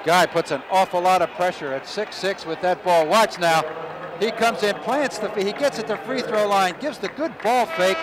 Guy puts an awful lot of pressure at 6-6 with that ball. Watch now. He comes in, plants the, he gets at the free throw line, gives the good ball fake,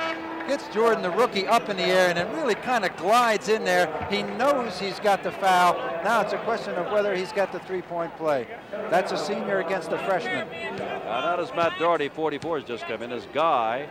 gets Jordan, the rookie, up in the air, and it really kind of glides in there. He knows he's got the foul. Now it's a question of whether he's got the three-point play. That's a senior against a freshman. Now that is Matt Doherty, 44 has just come in. As Guy,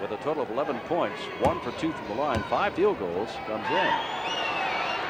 with a total of 11 points, one for two from the line, five field goals, comes in.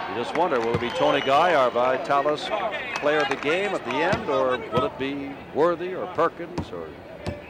You just wonder, will it be Tony Guy, our Vitalis player of the game at the end, or will it be Worthy or Perkins or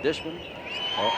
Dishman? Oh,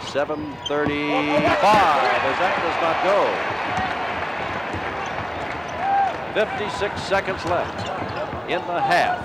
37 35 as that does not go. 56 seconds left in the half.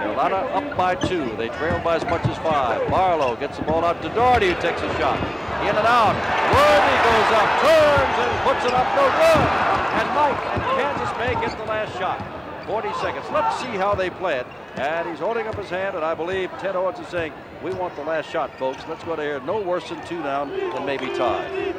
Carolina up by two. They trail by as much as five. Barlow gets the ball out to Doherty, who takes a shot. In and out. Worthy goes up, turns, and puts it up. No good and Mike and Kansas may get the last shot. 40 seconds. Let's see how they play it. And he's holding up his hand, and I believe Ted Owens is saying, we want the last shot, folks. Let's go to here. No worse than two down than maybe tied.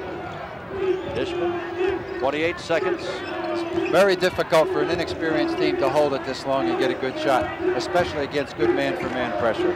Dishman, 28 seconds. It's very difficult for an inexperienced team to hold it this long and get a good shot, especially against good man-for-man -man pressure.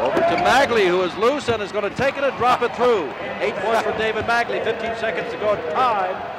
Over to Magley, who is loose and is going to take it and drop it through. Eight points for David Magley. 15 seconds to go. Tied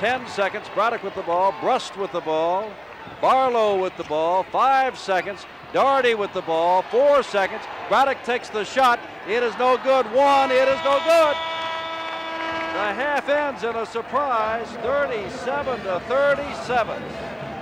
10 seconds. Braddock with the ball. Brust with the ball. Barlow with the ball. Five seconds. Doherty with the ball. Four seconds. Braddock takes the shot. It is no good. One. It is no good. The half ends in a surprise 37 to 37.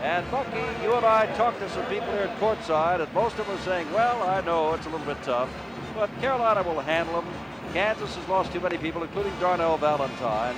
And Bucky, you and I talked to some people here at courtside, and most of them are saying, well, I know it's a little bit tough, but Carolina will handle them. Kansas has lost too many people, including Darnell Valentine.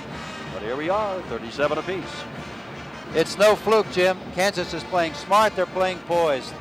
But here we are, 37 apiece. It's no fluke, Jim. Kansas is playing smart. They're playing poised.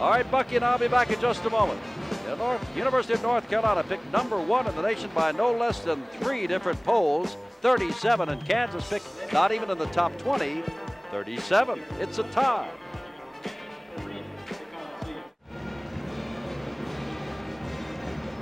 All right, Bucky and I'll be back in just a moment. The North, University of North Carolina picked number one in the nation by no less than three different polls. 37, and Kansas picked not even in the top 20. 37. It's a tie.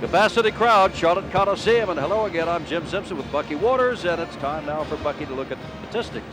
Capacity crowd, Charlotte Coliseum, and hello again. I'm Jim Simpson with Bucky Waters, and it's time now for Bucky to look at the statistics.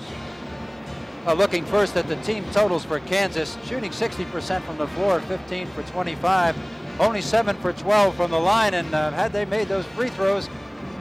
Uh, looking first at the team totals for Kansas, shooting 60% from the floor, 15 for 25, only 7 for 12 from the line, and uh, had they made those free throws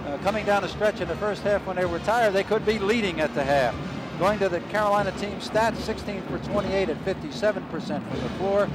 uh, coming down the stretch in the first half when they were tired, they could be leading at the half. Going to the Carolina team stats, 16 for 28 at 57% from the floor,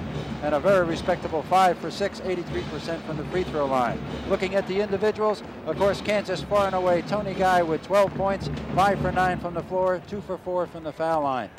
and a very respectable 5 for 6, 83% from the free throw line. Looking at the individuals, of course, Kansas far and away, Tony Guy with 12 points, 5 for 9 from the floor, 2 for 4 from the foul line.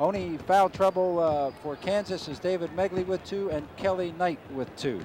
Only foul trouble uh, for Kansas is David Magley with 2 and Kelly Knight with 2.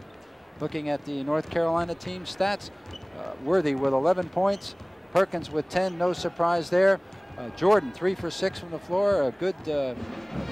Looking at the North Carolina team stats, uh, Worthy with 11 points, Perkins with 10, no surprise there. Uh, Jordan, three for six from the floor, a good uh,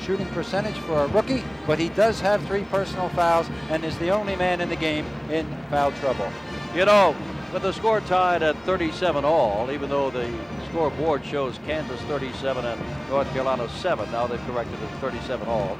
shooting percentage for a rookie, but he does have three personal fouls and is the only man in the game in foul trouble. You know, with the score tied at 37 all, even though the scoreboard shows Kansas 37 and North Carolina 7, now they've corrected it to 37 all.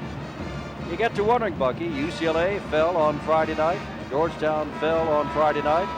You get to wondering, Bucky, UCLA fell on Friday night, Georgetown fell on Friday night,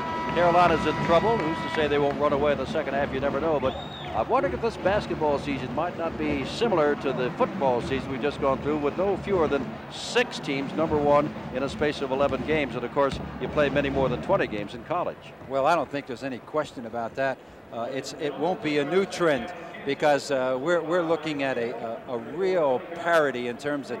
Carolina's in trouble. Who's to say they won't run away in the second half? You never know. But I'm wondering if this basketball season might not be similar to the football season we've just gone through with no fewer than six teams number one in a space of 11 games. And of course, you play many more than 20 games in college. Well, I don't think there's any question about that. Uh, it's it won't be a new trend because uh, we're, we're looking at a, a, a, real parity in terms of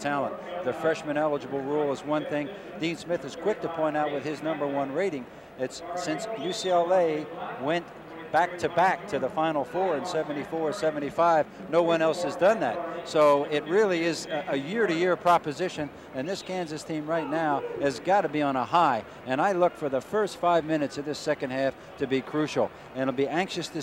talent. The freshman eligible rule is one thing. Dean Smith is quick to point out with his number one rating, it's since UCLA went back to back to the Final Four in 74, 75. No one else has done that. So it really is a year to year proposition. And this Kansas team right now has got to be on a high. And I look for the first five minutes of this second half to be crucial. And I'll be anxious to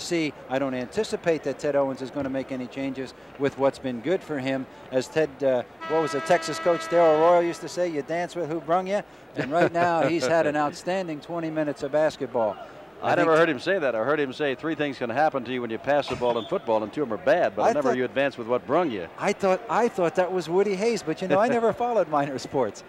see. I don't anticipate that Ted Owens is going to make any changes with what's been good for him. As Ted, uh, what was the Texas coach Darrell Royal used to say, you dance with who brung you. And right now he's had an outstanding 20 minutes of basketball. I, I never heard him say that. I heard him say three things can happen to you when you pass the ball in football, and two of them are bad. But I never thought, you advance with what brung you. I thought I thought that was Woody Hayes, but you know I never followed minor sports.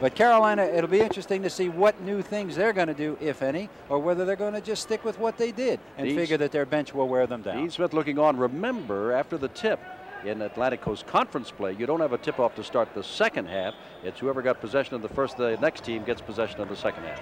but Carolina, it'll be interesting to see what new things they're going to do, if any, or whether they're going to just stick with what they did and Dean, figure that their bench will wear them down. Dean Smith looking on. Remember, after the tip, in Atlantic Coast Conference play, you don't have a tip-off to start the second half. It's whoever got possession of the first, the next team gets possession of the second half.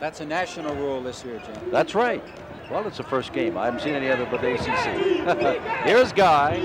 That's a national rule this year, Jim. That's right. Well, it's the first game. I haven't seen any other but the ACC. Here's Guy.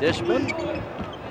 Dishman.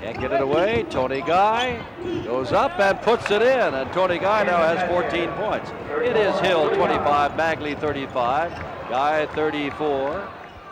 Can't get it away. Tony Guy goes up and puts it in. And Tony Guy now has 14 points. It is Hill 25, Magley 35, Guy 34,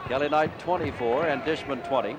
Kelly Knight 24, and Dishman 20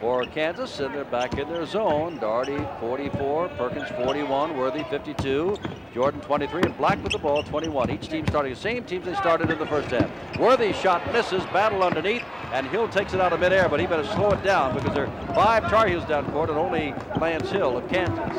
for Kansas, and they're back in their zone. Doherty 44, Perkins 41, Worthy 52, Jordan 23, and Black with the ball 21. Each team starting the same teams they started in the first half. Worthy shot misses, battle underneath, and Hill takes it out of midair, but he better slow it down because there are five Tar Heels down court and only Lance Hill of Kansas.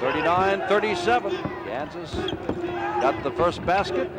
39-37. Kansas got the first basket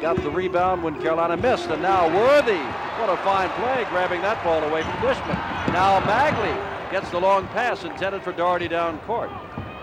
got the rebound when Carolina missed. And now Worthy, what a fine play, grabbing that ball away from Dishman. Now Magley gets the long pass intended for Doherty down court.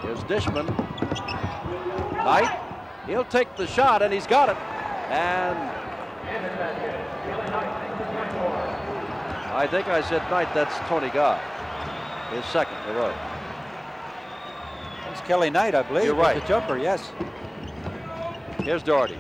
Here's Dishman. Knight, he'll take the shot, and he's got it. And I think I said Knight, that's Tony Guy. His second in a row. It's Kelly Knight, I believe. You're right. The jumper, yes. Here's Doherty.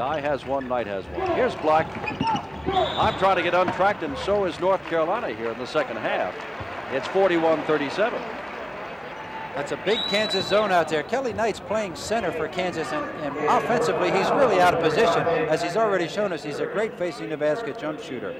Guy has one, Knight has one. Here's Black. I'm trying to get untracked, and so is North Carolina here in the second half. It's 41-37. That's a big Kansas zone out there. Kelly Knight's playing center for Kansas, and, and, offensively, he's really out of position. As he's already shown us, he's a great facing the basket jump shooter.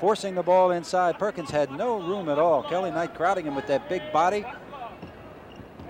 Forcing the ball inside, Perkins had no room at all. Kelly Knight crowding him with that big body.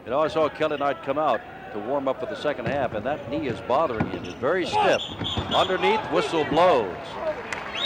You know, I saw Kelly Knight come out to warm up for the second half, and that knee is bothering him. He's very stiff. Underneath, whistle blows.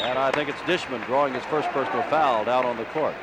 And I think it's Dishman drawing his first personal foul down on the court.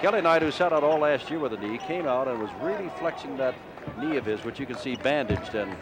Kelly Knight, who sat out all last year with a knee, came out and was really flexing that knee of his, which you can see bandaged, and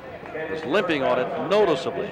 was limping on it noticeably.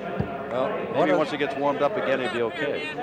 Well, maybe once he gets warmed up again, he'll be okay.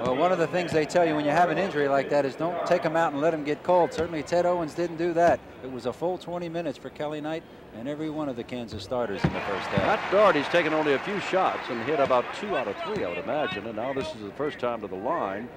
Well, one of the things they tell you when you have an injury like that is don't take him out and let him get cold. Certainly Ted Owens didn't do that. It was a full 20 minutes for Kelly Knight and every one of the Kansas starters in the first half. Matt Doherty's taken only a few shots and hit about two out of three, I would imagine. And now this is the first time to the line.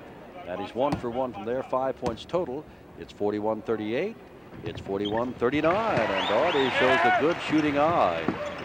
And he's one for one from there, five points total. It's 41-38. It's 41-39. And Doherty shows a good shooting eye.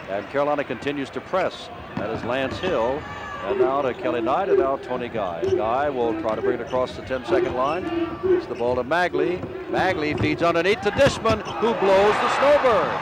And Carolina continues to press. That is Lance Hill. And now to Kelly Knight and now Tony Guy. Guy will try to bring it across the 10 second line. It's the ball to Magley. Magley feeds underneath to Dishman, who blows the snowbird.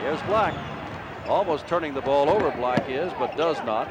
Here's Black. Almost turning the ball over, Black is, but does not.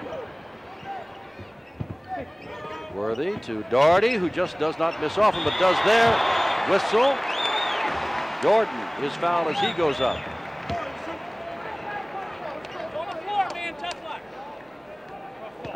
Worthy to Doherty, who just does not miss often, but does there. Whistle. Jordan is fouled as he goes up.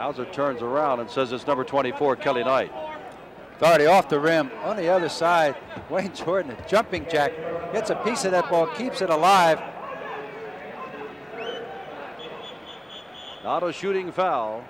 Hauser turns around and says it's number 24, Kelly Knight. Doherty off the rim. On the other side, Wayne Jordan, a jumping jack, gets a piece of that ball, keeps it alive. Not a shooting foul.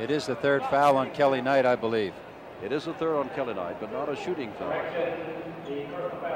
It is the third foul on Kelly Knight, I believe. It is the third on Kelly Knight, but not a shooting foul.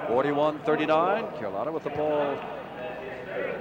41-39, Carolina with the ball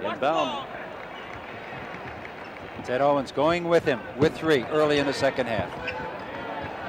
inbound. Ted Owens going with him with three early in the second half.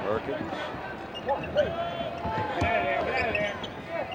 Perkins.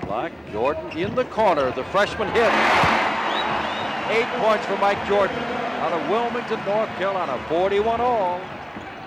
Black, Jordan in the corner. The freshman hit. Eight points for Mike Jordan out of Wilmington, North Carolina. 41 all.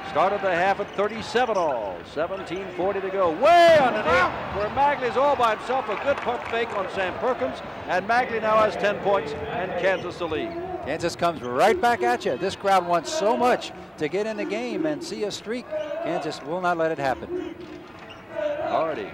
Started the half at 37 all. 17.40 to go. Way underneath where Magley's all by himself. A good pump fake on Sam Perkins. And Magley now has 10 points and Kansas the lead. Kansas comes right back at you. This crowd wants so much to get in the game and see a streak. Kansas will not let it happen. Hardy.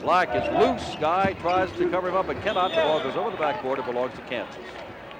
Black is loose. Guy tries to cover him up but cannot. The ball goes over the backboard. It belongs to Kansas.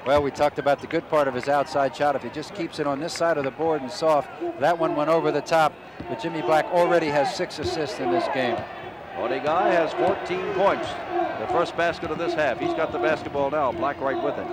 Well, we talked about the good part of his outside shot. If he just keeps it on this side of the board and soft, that one went over the top. But Jimmy Black already has six assists in this game. Tony Guy has 14 points. The first basket of this half. He's got the basketball now. Black right with him.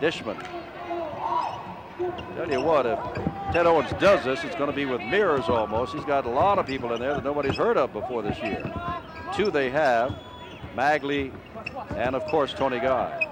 Dishman. Tell you what, if Ted Owens does this, it's going to be with mirrors almost. He's got a lot of people in there that nobody's heard of before this year. Two they have, Magley and, of course, Tony Guy.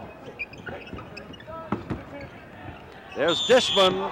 There's Dishman,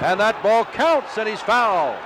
and that ball counts, and he's fouled.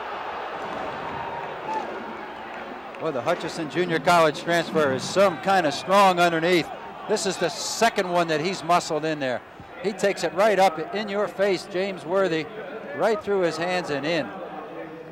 Well, the Hutchinson Junior College transfer is some kind of strong underneath. This is the second one that he's muscled in there. He takes it right up in your face, James Worthy, right through his hands and in.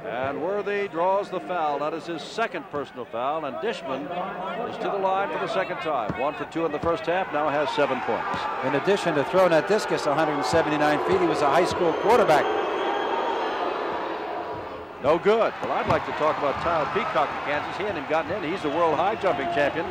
And Worthy draws the foul. That is his second personal foul. And Dishman is to the line for the second time. One for two in the first half, now has seven points. In addition to throwing that discus 179 feet, he was a high school quarterback. No good. Well, I'd like to talk about Tyke Peacock in Kansas. He hadn't gotten in. He's the world high jumping champion.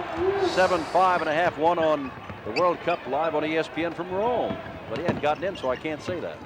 Seven, five and a half, one on the World Cup live on ESPN from Rome. But he hadn't gotten in, so I can't say that.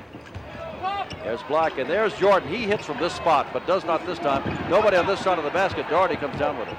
There's Black, and there's Jordan. He hits from this spot, but does not this time. Nobody on this side of the basket. Doherty comes down with it.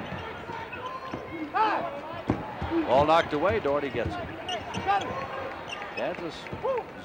Ball knocked away. Doherty gets it. Kansas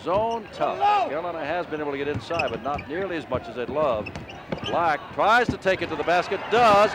zone tough. Carolina has been able to get inside, but not nearly as much as they'd love. Black tries to take it to the basket. Does.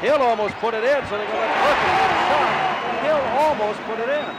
Hill almost put it in, so they're going to let Perkins get a shot. Hill almost put it in.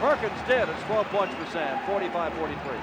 Perkins did. It's 12 points for Sam. 45-43.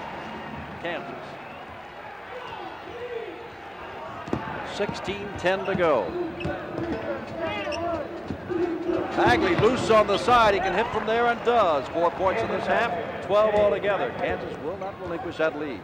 Kansas. 16-10 to go. Magley loose on the side. He can hit from there and does. Four points in this half, 12 altogether. Kansas will not relinquish that lead.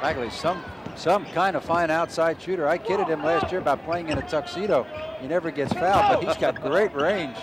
Magley, some some kind of fine outside shooter. I kidded him last year about playing in a tuxedo. He never gets fouled, but he's got great range.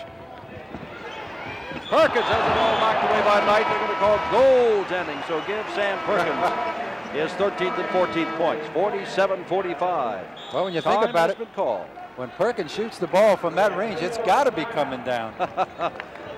Perkins has the ball knocked away by Knight. They're going to call goaltending, so give Sam Perkins his 13th and 14th points, 47-45. Well, when you Time think about it, called. when Perkins shoots the ball from that range, it's got to be coming down.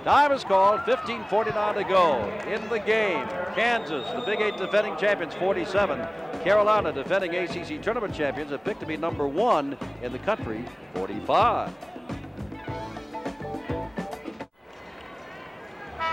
Time is called, 15.49 to go in the game. Kansas, the Big Eight defending champions, 47. Carolina, defending ACC tournament champions, have picked to be number one in the country, 45.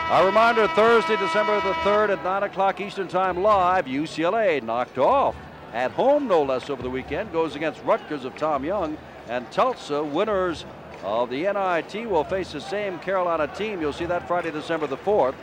A reminder, Thursday, December the 3rd at 9 o'clock Eastern Time live, UCLA knocked off. At home, no less, over the weekend, goes against Rutgers of Tom Young. And Tulsa, winners of the NIT, will face the same Carolina team. You'll see that Friday, December the 4th.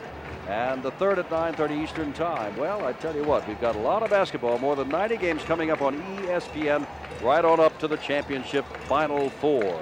And the 3rd at 9.30 Eastern Time. Well, I tell you what, we've got a lot of basketball, more than 90 games coming up on ESPN, right on up to the championship Final Four.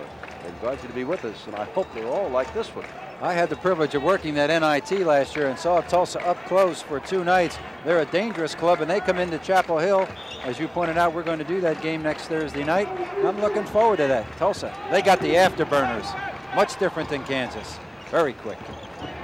Invite you to be with us, and I hope they're all like this one. I had the privilege of working that NIT last year and saw Tulsa up close for two nights. They're a dangerous club, and they come into Chapel Hill. As you pointed out, we're going to do that game next Thursday night. I'm looking forward to that. Tulsa, they got the afterburners. Much different than Kansas. Very quick.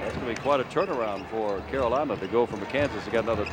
That's going to be quite a turnaround for Carolina to go from Kansas to get another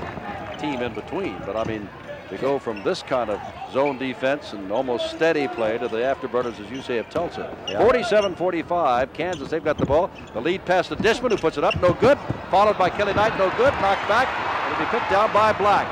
team in between. But I mean, to go from this kind of zone defense and almost steady play to the afterburners, as you say, of Tulsa. 47-45, Kansas, they've got the ball. The lead pass to Dishman, who puts it up, no good. Followed by Kelly Knight, no good. Knocked back. It'll be picked down by Black.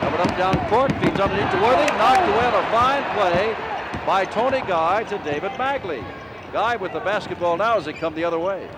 Coming up down court, feeds underneath to Worthy. Knocked away on a fine play by Tony Guy to David Magley. Guy with the basketball now as they come the other way.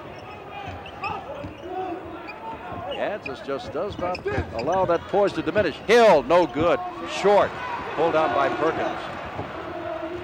Kansas just does not allow that poise to diminish. Hill, no good. Short. Pulled down by Perkins.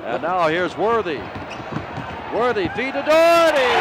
And now here's Worthy. Worthy feed to Doherty.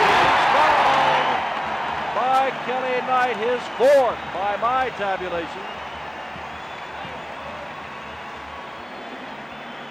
By Kelly Knight, his fourth by my tabulation.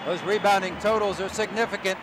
Those rebounding totals are significant.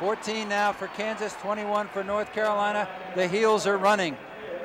14 now for Kansas, 21 for North Carolina. The heels are running.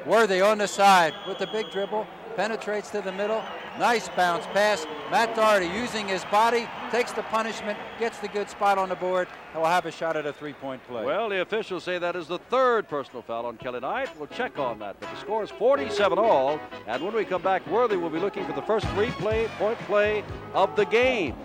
Worthy on the side with the big dribble, penetrates to the middle. Nice bounce pass. Matt Doherty using his body, takes the punishment, gets the good spot on the board, and will have a shot at a three-point play. Well, the officials say that is the third personal foul on Kelly Knight. We'll check on that, but the score is 47 all. And when we come back, Worthy will be looking for the first three-point play of the game.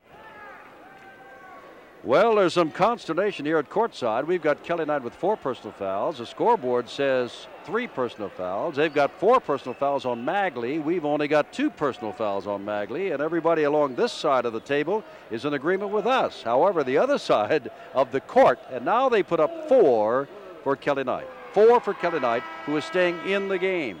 Well, there's some consternation here at courtside. We've got Kelly Knight with four personal fouls. The scoreboard says three personal fouls. They've got four personal fouls on Magley. We've only got two personal fouls on Magley, and everybody along this side of the table is in agreement with us. However, the other side of the court, and now they put up four for Kelly Knight. Four for Kelly Knight, who is staying in the game.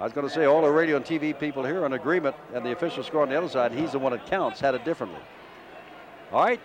I was going to say all the radio and TV people here are in agreement, and the official score on the other side, he's the one that counts, had it differently. All right,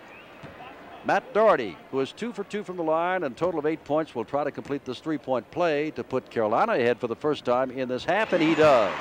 Matt Doherty, who is two for two from the line and total of eight points, will try to complete this three-point play to put Carolina ahead for the first time in this half, and he does.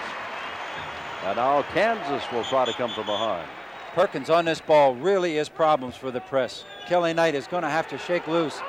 And now Kansas will try to come from behind. Perkins on this ball really is problems for the press. Kelly Knight is going to have to shake loose.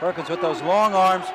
Perkins with those long arms.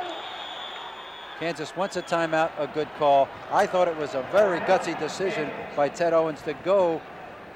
Kansas wants a timeout, a good call. I thought it was a very gutsy decision by Ted Owens to go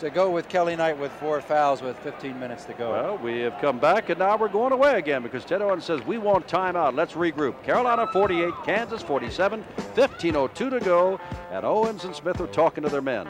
to go with Kelly Knight with four fouls with 15 minutes to go. Well, we have come back and now we're going away again because Ted Owens says we want timeout. Let's regroup. Carolina 48, Kansas 47, 15.02 to go, and Owens and Smith are talking to their men.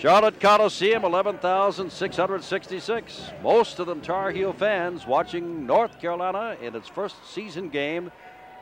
Charlotte Coliseum, 11,666. Most of them Tar Heel fans watching North Carolina in its first season game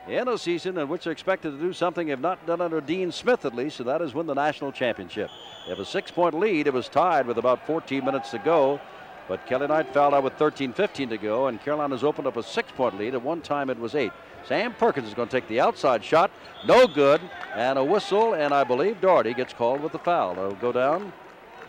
in a season in which they're expected to do something if not done under Dean Smith at least, and that is win the national championship. They have a six-point lead. It was tied with about 14 minutes to go, but Kelly Knight fouled out with 13-15 to go, and Carolina's opened up a six-point lead. At one time it was eight. Sam Perkins is going to take the outside shot. No good, and a whistle, and I believe Doherty gets called with the foul. It'll go down.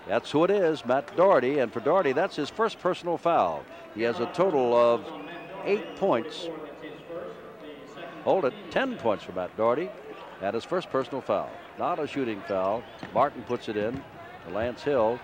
That's who it is, Matt Doherty, and for Doherty, that's his first personal foul. He has a total of eight points hold it 10 points for Matt Doherty at his first personal foul. Not a shooting foul. Martin puts it in to Lance Hill.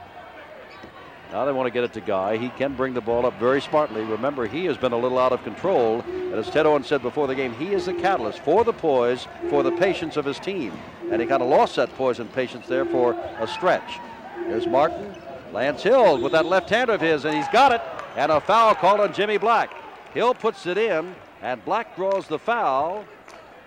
Now they want to get it to Guy. He can bring the ball up very smartly. Remember, he has been a little out of control. And as Ted Owens said before the game, he is the catalyst for the poise, for the patience of his team. And he kind of lost that poise and patience there for a stretch. There's Martin. Lance Hill with that left hand of his, and he's got it. And a foul called on Jimmy Black. Hill puts it in. And Black draws the foul.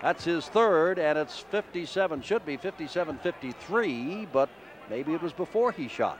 That's his third, and it's 57, should be 57 53, but maybe it was before he shot.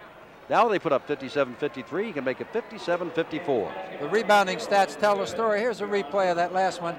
Now they put up 57 53. He can make it 57 54. The rebounding stats tell the story. Here's a replay of that last one.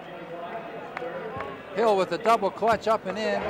Hill with a double clutch up and in.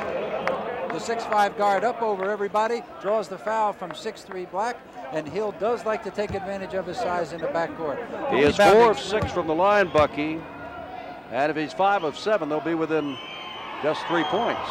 The 6'5 guard up over everybody, draws the foul from 6'3 Black, and Hill does like to take advantage of his size in the backcourt. He is four of six from the line, Bucky. And if he's five of seven, they'll be within just three points.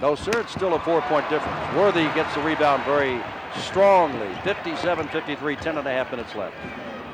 No, sir, it's still a four-point difference. Worthy gets the rebound very strongly. 57-53, 10 and a half minutes left.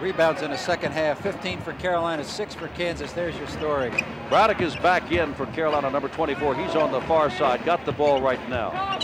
Rebounds in the second half, 15 for Carolina, six for Kansas. There's your story. Braddock is back in for Carolina, number 24. He's on the far side, got the ball right now.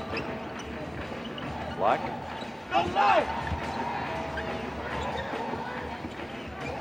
Black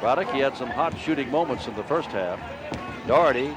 Braddock, he had some hot shooting moments in the first half. Doherty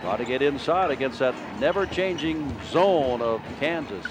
trying to get inside against that never-changing zone of Kansas.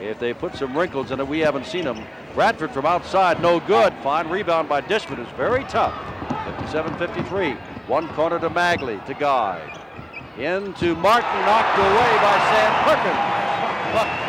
If they put some wrinkles in it, we haven't seen them. Bradford from outside, no good. Fine rebound by Dishman is very tough. 57-53. One corner to Magley, to Guy. Into Martin, knocked away by Sam Perkins.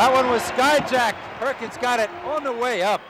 That one was skyjacked. Perkins got it on the way up.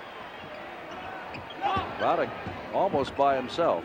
Braddock almost by himself.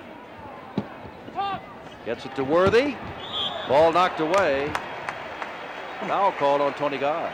Gets it to Worthy. Ball knocked away. Foul called on Tony Guy.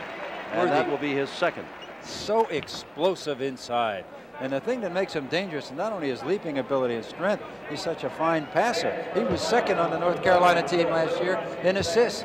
And Worthy. that will be his second. So explosive inside. And the thing that makes him dangerous is not only his leaping ability and strength, he's such a fine passer. He was second on the North Carolina team last year in assists.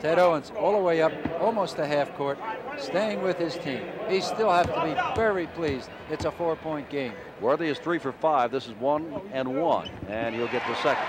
Ted Owens all the way up, almost to half court, staying with his team. He still has to be very pleased. It's a four-point game. Worthy is three for five. This is one and one, and he'll get the second.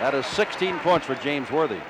That is 16 points for James Worthy.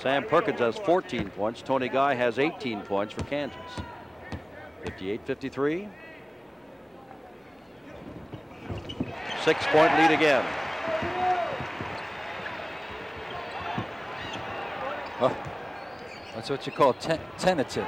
Sam Perkins has 14 points. Tony Guy has 18 points for Kansas. 58-53. Six-point lead again. That's what you call ten tentative.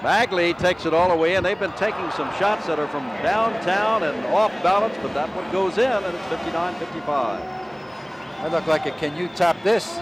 Magley takes it all away, and they've been taking some shots that are from downtown and off balance, but that one goes in, and it's 59-55. That looked like a can you top this?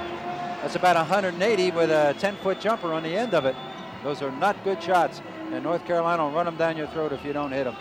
That's about 180 with a 10-foot jumper on the end of it. Those are not good shots. And North Carolina will run them down your throat if you don't hit them.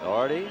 Doherty.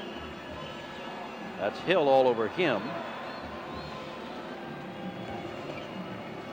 That's Hill all over him.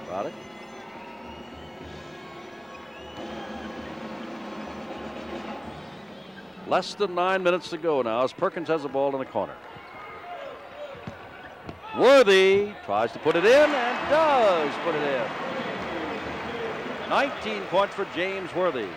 Got it. Less than nine minutes to go now as Perkins has the ball in the corner. Worthy tries to put it in and does put it in. 19 points for James Worthy.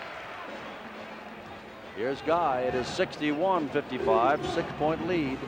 Here's Guy. It is 61-55, six-point lead.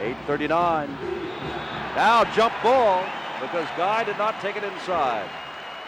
8:39. Now jump ball because Guy did not take it inside.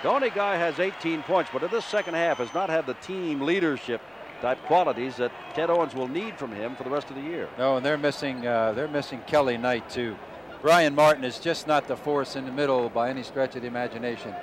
Tony Guy has 18 points, but in this second half has not had the team leadership type qualities that Ted Owens will need from him for the rest of the year. No, and they're missing uh, they're missing Kelly Knight too. Brian Martin is just not the force in the middle by any stretch of the imagination.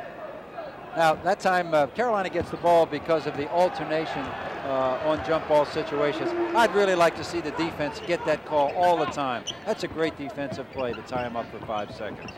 Now that time uh, Carolina gets the ball because of the alternation uh, on jump ball situations. I'd really like to see the defense get that call all the time. That's a great defensive play to tie him up for five seconds.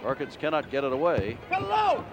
Perkins cannot get it away. Hello.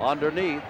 Underneath.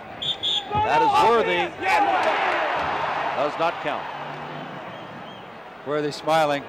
That is worthy. Does not count. Worthy smiling.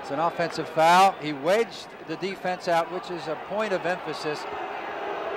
It's an offensive foul. He wedged the defense out, which is a point of emphasis.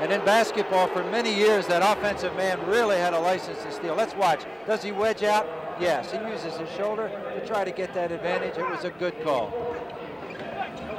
And in basketball, for many years, that offensive man really had a license to steal. Let's watch. Does he wedge out? Yes. He uses his shoulder to try to get that advantage. It was a good call.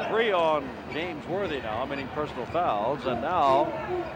Three on James Worthy now, meaning personal fouls. And now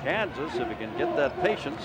Kansas, if he can get that patience.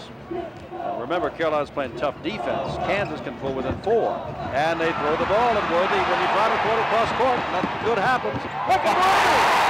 Remember, Carolina's playing tough defense. Kansas can pull within four. And they throw the ball, and Worthy, when you try to throw it across court, nothing good happens. Look at Worthy!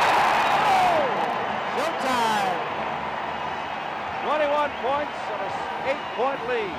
Showtime. 21 points and an eight-point lead.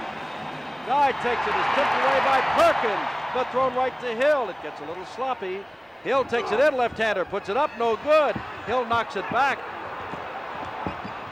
Guy takes it. it, is tipped away by Perkins, but thrown right to Hill. It gets a little sloppy. Hill takes it in, left-hander, puts it up, no good. Hill knocks it back.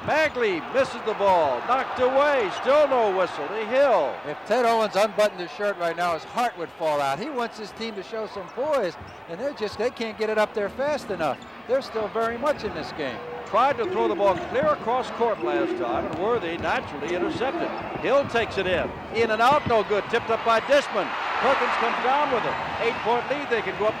Magley misses the ball, knocked away, still no whistle to Hill. If Ted Owens unbuttoned his shirt right now, his heart would fall out. He wants his team to show some poise, and they're just, they can't get it up there fast enough. They're still very much in this game. Tried to throw the ball clear across court last time, and Worthy naturally intercepted. Hill takes it in. In and out, no good. Tipped up by Dishman. Perkins comes down with it. Eight-point lead. They can go up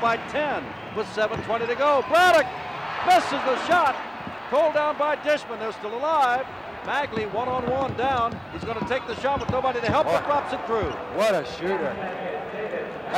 by 10 with 7.20 to go. Braddock misses the shot. Pulled down by Dishman. They're still alive. Magley one-on-one down. He's going to take the shot with nobody to help, but drops it through. What a shooter.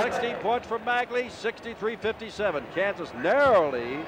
16 points for Magley, 63-57. Kansas narrowly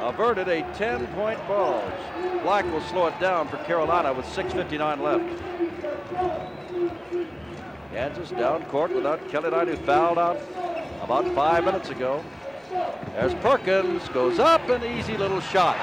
averted a 10-point bulge. Black will slow it down for Carolina with 6.59 left. Kansas down court without Kelly Knight, who fouled out about five minutes ago. There's Perkins, goes up, an easy little shot.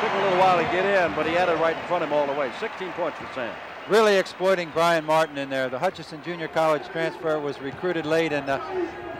Took a little while to get in, but he had it right in front of him all the way. 16 points for Sam. Really exploiting Brian Martin in there. The Hutchinson Junior College transfer was recruited late, and uh,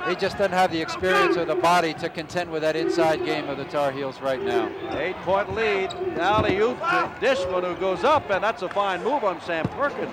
he just doesn't have the experience or the body to contend with that inside game of the Tar Heels right now. Eight-point lead. Alley oop to Dishman, who goes up, and that's a fine move on Sam Perkins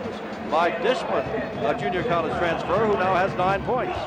by Dishman, a junior college transfer who now has nine points.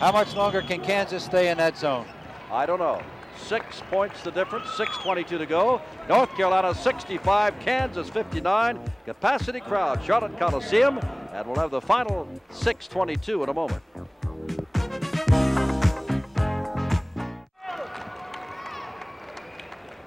How much longer can Kansas stay in that zone? I don't know. Six points the difference, 6.22 to go. North Carolina 65, Kansas 59. Capacity crowd, Charlotte Coliseum, and we'll have the final 6.22 in a moment.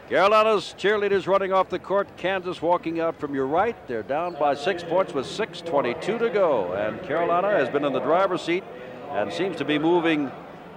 Carolina's cheerleaders running off the court. Kansas walking out from your right. They're down by six points with 6.22 to go. And Carolina has been in the driver's seat and seems to be moving.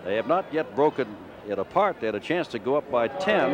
They have not yet broken it apart. They had a chance to go up by 10,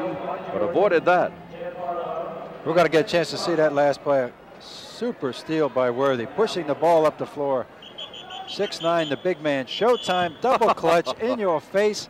but avoided that. We're going to get a chance to see that last play. Super steal by Worthy, pushing the ball up the floor. 6'9", the big man. Showtime, double clutch in your face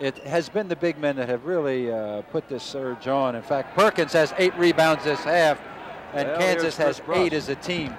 it has been the big men that have really uh, put this surge on. In fact, Perkins has eight rebounds this half, and well, Kansas has Brust. eight as a team.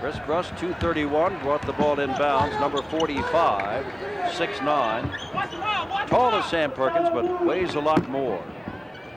Chris Brust, 231, brought the ball inbounds. Number 45, 6'9". Tall as Sam Perkins, but weighs a lot more.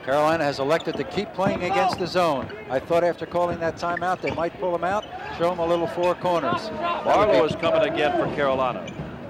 Carolina has elected to keep playing against the zone. I thought after calling that timeout, they might pull him out, show him a little four corners. Barlow is coming again for Carolina.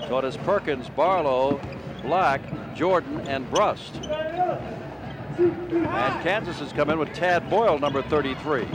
So it is Perkins, Barlow, Black, Jordan, and Brust. And Kansas has come in with Tad Boyle, number 33.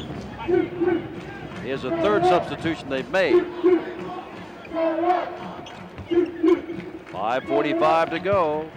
Is a third substitution they've made. 5.45 to go.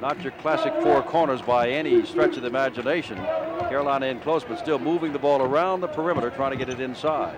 Not your classic four corners by any stretch of the imagination. Carolina in close, but still moving the ball around the perimeter, trying to get it inside.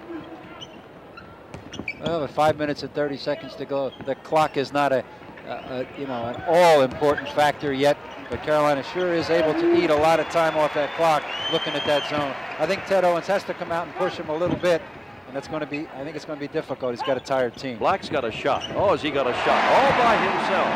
Well, with five minutes and 30 seconds to go, the clock is not a uh, you know, an all-important factor yet. But Carolina sure is able to eat a lot of time off that clock looking at that zone. I think Ted Owens has to come out and push him a little bit. And that's going to be, I think it's going to be difficult. He's got a tired team. Black's got a shot. Oh, has he got a shot? All by himself.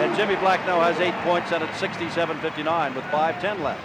And Jimmy Black now has eight points and it's 67-59 with 5-10 left.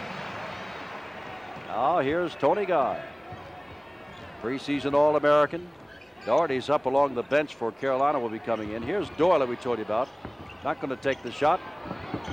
Now here's Tony Guy. Preseason All-American. Doherty's up along the bench for Carolina will be coming in. Here's Boyle we told you about. Not going to take the shot.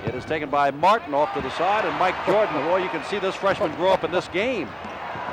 It is taken by Martin off to the side, and Mike Jordan. Boy, you can see this freshman grow up in this game.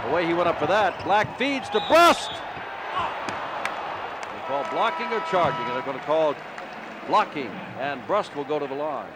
The way he went up for that. Black feeds to Brust. They call blocking or charging, and they're going to call blocking, and Brust will go to the line.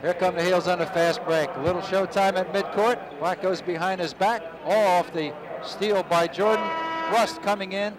Here come the Heels on a fast break. A little showtime at midcourt. Black goes behind his back, all off the steal by Jordan. Brust coming in,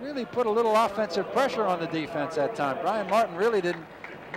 really put a little offensive pressure on the defense that time. Brian Martin really didn't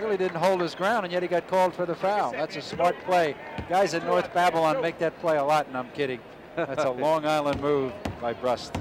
really didn't hold his ground, and yet he got called for the foul. That's a smart play. Guys at North Babylon make that play a lot, and I'm kidding. That's a Long Island move by Brust.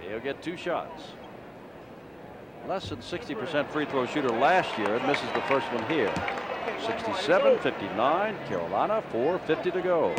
He'll get two shots. Less than 60% free throw shooter last year and misses the first one here. 67, 59, Carolina, 4.50 to go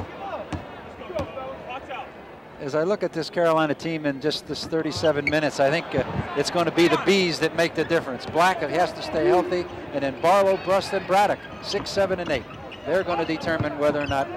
as I look at this Carolina team in just this 37 minutes, I think uh, it's going to be the bees that make the difference. Black has to stay healthy, and then Barlow, Brust, and Braddock, six, seven, and eight. They're going to determine whether or not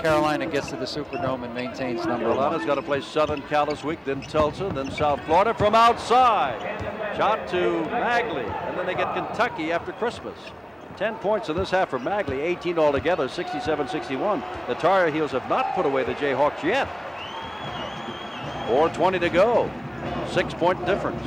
Carolina gets to the Superdome and maintains number Carolina's one. got to play Southern Cal this week, then Tulsa, then South Florida from outside. Shot to Magley, and then they get Kentucky after Christmas. 10 points in this half for Magley, 18 altogether, 67-61. The Tar Heels have not put away the Jayhawks yet. 4.20 to go. Six point difference.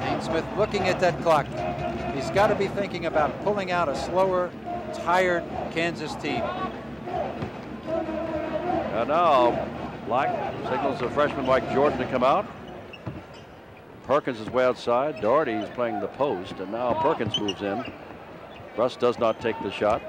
Dean Smith looking at that clock. He's got to be thinking about pulling out a slower, tired Kansas team. And now Black signals the freshman Mike Jordan to come out. Perkins is way outside. Doherty is playing the post, and now Perkins moves in. Russ does not take the shot.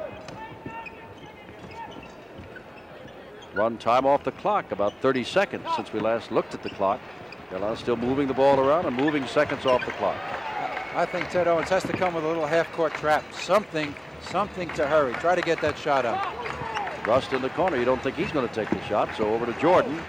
Run time off the clock, about 30 seconds since we last looked at the clock. Carolina still moving the ball around and moving seconds off the clock. I think Ted Owens has to come with a little half-court trap. Something, something to hurry. Try to get that shot up. Brust in the corner. You don't think he's going to take the shot, so over to Jordan.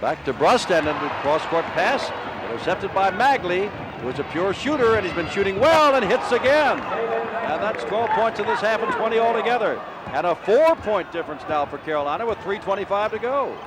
Back to Brust and then the cross-court pass. Intercepted by Magley, who is a pure shooter, and he's been shooting well and hits again. And that's 12 points in this half and 20 altogether. And a four-point difference now for Carolina with 3.25 to go.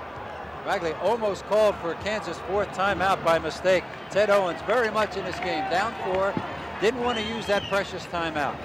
Magley almost called for Kansas' fourth timeout by mistake. Ted Owens very much in this game, down four, didn't want to use that precious timeout.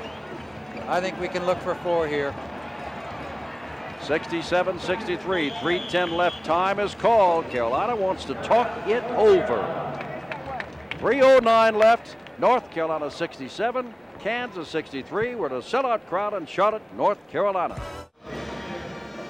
I think we can look for four here. 67 63, 310 left. Time is called. Carolina wants to talk it over. 309 left. North Carolina 67, Kansas 63. We're a sellout crowd in Charlotte, North Carolina.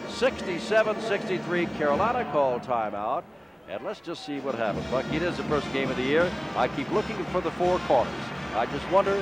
67 63, Carolina called timeout. And let's just see what happens. Bucky, it is the first game of the year. I keep looking for the four corners. I just wonder,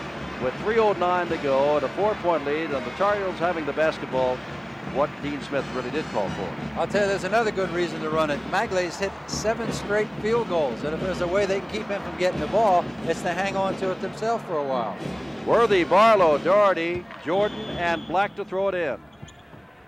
with 3.09 to go and a four point lead, and the Tar Heels having the basketball, what Dean Smith really did call for. I'll tell you, there's another good reason to run it. Magley's hit seven straight field goals, and if there's a way they can keep him from getting the ball, it's to hang on to it themselves for a while. Worthy, Barlow, Doherty, Jordan, and Black to throw it in.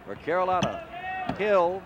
For Carolina, Hill,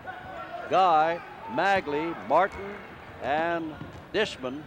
Guy, Magley, Martin, and Dishman.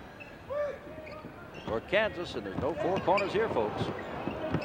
For Kansas, and there's no four corners here, folks.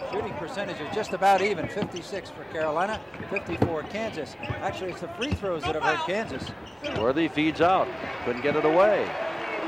Shooting percentage is just about even, 56 for Carolina, 54 Kansas. Actually, it's the free throws that have hurt Kansas. Worthy feeds out, couldn't get it away.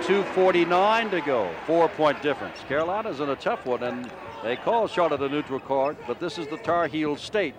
2.49 to go, four-point difference. Carolina's in a tough one, and they call Charlotte a neutral court, but this is the Tar Heel state.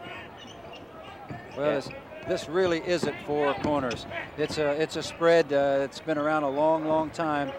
Well, yeah. this, this, really isn't four corners. It's a, it's a spread. Uh, it's been around a long, long time.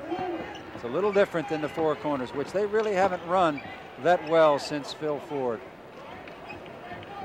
It's a little different than the four corners, which they really haven't run that well since Phil Ford.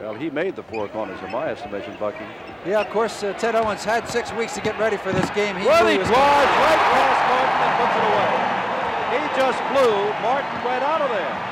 Well, he made the four corners in my estimation, Bucky. Yeah, of course, uh, Ted Owens had six weeks to get ready for this game. He well, he drives right past Martin and puts it away. He just blew Martin right out of there.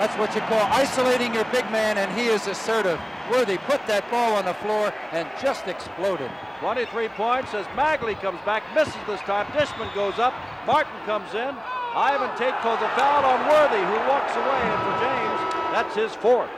That's what you call isolating your big man, and he is assertive. Worthy put that ball on the floor and just exploded. 23 points as Magley comes back, misses this time. Dishman goes up. Martin comes in. Ivan Tate calls a foul on Worthy, who walks away, and for James, that's his fourth.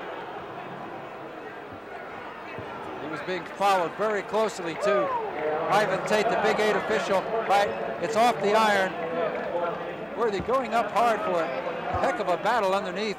He was being followed very closely, too. Ivan Tate, the Big Eight official, right? It's off the iron. Worthy going up hard for a heck of a battle underneath.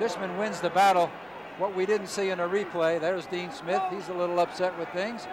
Dishman wins the battle. What we didn't see in a replay, there's Dean Smith. He's a little upset with things.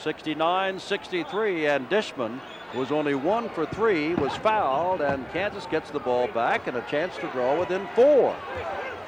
69-63, and Dishman was only one for three, was fouled, and Kansas gets the ball back and a chance to draw within four.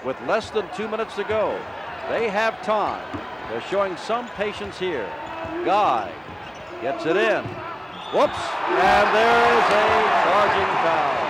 With less than two minutes to go, they have time. They're showing some patience here. Guy gets it in. Whoops, and there is a charging foul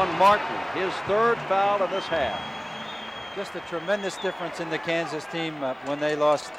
on Martin, his third foul of this half. Just a tremendous difference in the Kansas team uh, when they lost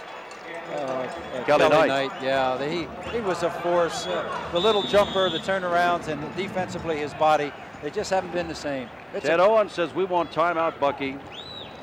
uh, uh, Kelly, Kelly Knight. Knight. Yeah, he, he was a force. Uh, the little jumper, the turnarounds, and defensively his body, they just haven't been the same. It's Ted Owen says, we want timeout, Bucky.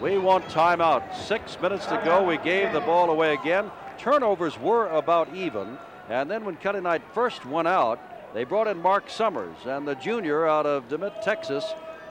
We want timeout. Six minutes to go. We gave the ball away again. Turnovers were about even. And then when Kelly Knight first went out, they brought in Mark Summers and the junior out of DeMitt, Texas,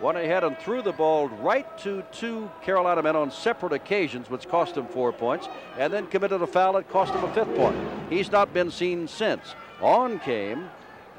went ahead and threw the ball right to two Carolina men on separate occasions, which cost him four points, and then committed a foul that cost him a fifth point. He's not been seen since. On came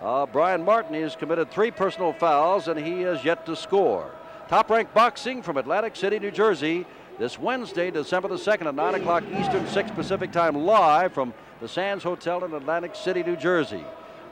uh, Brian Martin. He has committed three personal fouls, and he has yet to score. Top ranked boxing from Atlantic City, New Jersey. This Wednesday, December the 2nd at 9 o'clock Eastern, 6 Pacific time, live from the Sands Hotel in Atlantic City, New Jersey.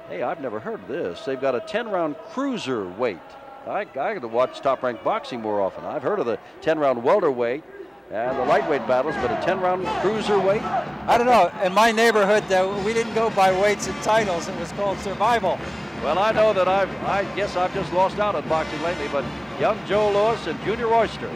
Hey, I've never heard of this. They've got a 10 round cruiser weight. I, I got to watch top ranked boxing more often. I've heard of the 10 round welterweight and the lightweight battles, but a 10 round cruiserweight? I don't know. In my neighborhood, uh, we didn't go by weights and titles. It was called survival. Well, I know that I've, I guess I've just lost out on boxing lately, but young Joe Louis and Junior Oyster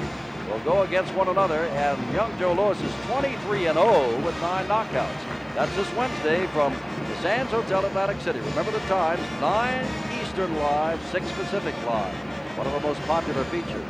will go against one another, and young Joe Louis is 23 and 0 with nine knockouts. That's this Wednesday from the Sands Hotel in Atlantic City. Remember the times 9 Eastern Live, 6 Pacific Live. One of the most popular features.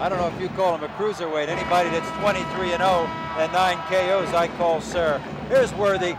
I don't know if you call him a cruiserweight. Anybody that's 23 and 0 and 9 KOs, I call sir. Here's Worthy.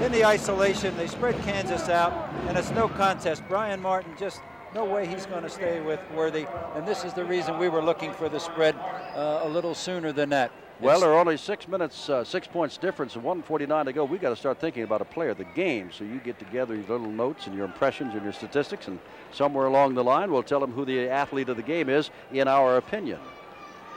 In the isolation, they spread Kansas out, and it's no contest. Brian Martin just no way he's going to stay with Worthy. And this is the reason we were looking for the spread uh, a little sooner than that. Well, there are only six minutes, uh, six points difference, and 149 to go. We've got to start thinking about a player of the game. So you get together your little notes and your impressions and your statistics, and somewhere along the line, we'll tell them who the athlete of the game is, in our opinion.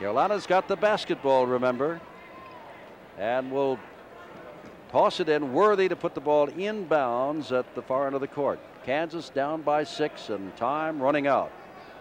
Carolina's got the basketball, remember, and we'll toss it in, worthy to put the ball inbounds at the far end of the court. Kansas down by six, and time running out.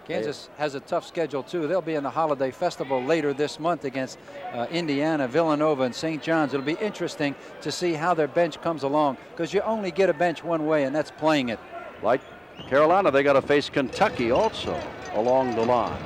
Kansas has a tough schedule too. They'll be in the Holiday Festival later this month against uh, Indiana, Villanova, and St. John's. It'll be interesting to see how their bench comes along because you only get a bench one way, and that's playing it. Like Carolina, they got to face Kentucky also along the line.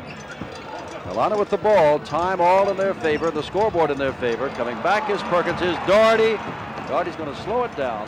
Carolina with the ball, time all in their favor, the scoreboard in their favor. Coming back is Perkins, is Doherty. Doherty's going to slow it down.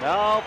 Now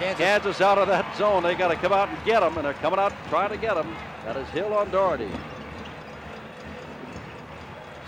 Kansas. Kansas out of that zone. They got to come out and get them, and they're coming out trying to get them. That is Hill on Doherty.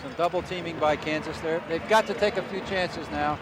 Some double teaming by Kansas there. They've got to take a few chances now.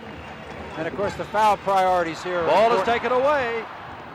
And of course, the foul priorities here. Ball is taken away.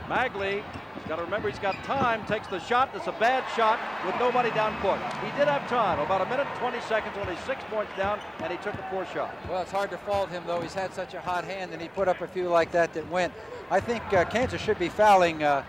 Magley Got to remember he's got time, takes the shot. It's a bad shot with nobody down court. He did have time, about a minute 20 seconds, only six points down, and he took a poor shot. Well, it's hard to fault him, though. He's had such a hot hand, and he put up a few like that that went. I think uh, Kansas should be fouling uh,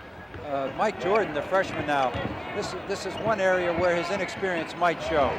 uh, Mike Jordan, the freshman now. This, this is one area where his inexperience might show.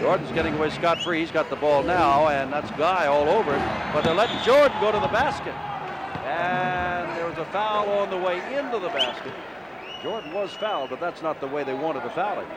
Jordan's getting away scot-free. He's got the ball now, and that's Guy all over it. But they're letting Jordan go to the basket. And a foul on the way into the basket. Jordan was fouled, but that's not the way they wanted to foul him.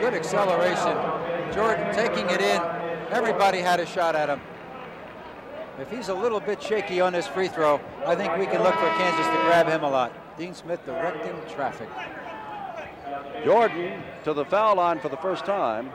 Good acceleration. Jordan taking it in. Everybody had a shot at him. If he's a little bit shaky on this free throw, I think we can look for Kansas to grab him a lot. Dean Smith directing traffic. Jordan to the foul line for the first time.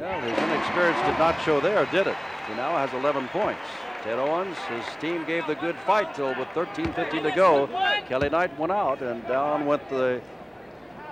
Well, his inexperience did not show there, did it? He now has 11 points. Ted Owens, his team gave the good fight till with 13-15 to go. Kelly Knight went out, and down went the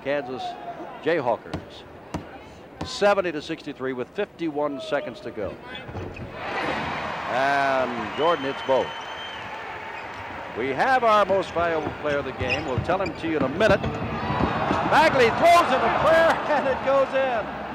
Kansas Jayhawkers. 70 to 63 with 51 seconds to go. And Jordan hits both. We have our most valuable player of the game. We'll tell him to you in a minute. Magley throws in a prayer, and it goes in.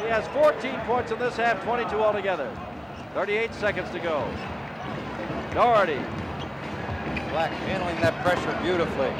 He has 14 points in this half, 22 altogether. 38 seconds to go. Doherty. Black handling that pressure beautifully.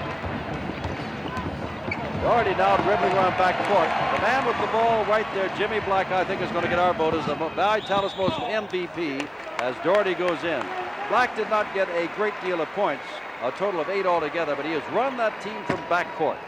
Doherty now dribbling around back court. The man with the ball right there, Jimmy Black, I think is going to get our vote as the Vitalis Most MVP as Doherty goes in. Black did not get a great deal of points, a total of eight altogether, but he has run that team from back court.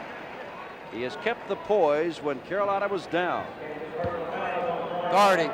He has kept the poise when Carolina was down. Doherty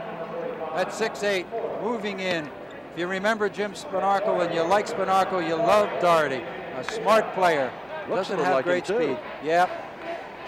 at 6'8", moving in. If you remember Jim Spanarkel and you like Spanarkel, you love Doherty. A smart player. Looks Doesn't have like great speed. Yep.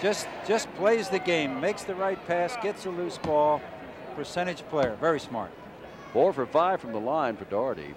Just, just plays the game, makes the right pass, gets a loose ball. Percentage player, very smart. Four for five from the line for Doherty.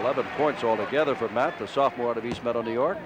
11 points altogether for Matt, the sophomore out of East Meadow, New York.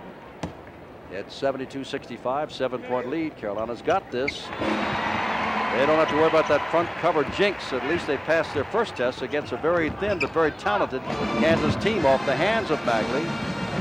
It's 72-65, seven-point lead. Carolina's got this. They don't have to worry about that front cover jinx. At least they passed their first test against a very thin but very talented Kansas team off the hands of Magley.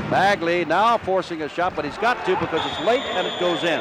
Magley now forcing a shot, but he's got to because it's late and it goes in.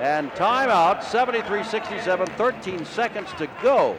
And timeout, 73-67, 13 seconds to go.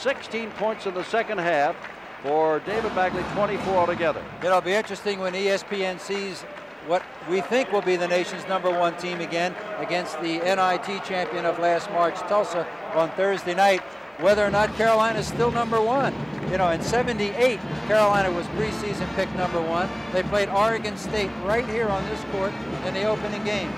16 points in the second half for David Magley, 24 altogether. It'll be interesting when ESPN sees what we think will be the nation's number one team again against the NIT champion of last March, Tulsa, on Thursday night, whether or not Carolina is still number one. You know, in 78, Carolina was preseason pick number one. They played Oregon State right here on this court in the opening game.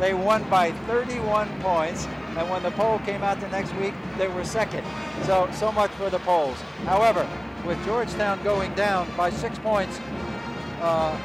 They won by 31 points, and when the poll came out the next week, they were second. So, so much for the polls. However, with Georgetown going down by six points. Uh,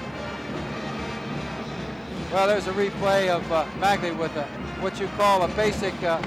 well, there's a replay of uh, Magley with a, what you call a basic uh,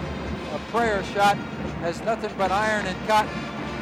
a prayer shot. Has nothing but iron and cotton.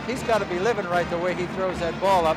he's got to be living right the way he throws that ball up.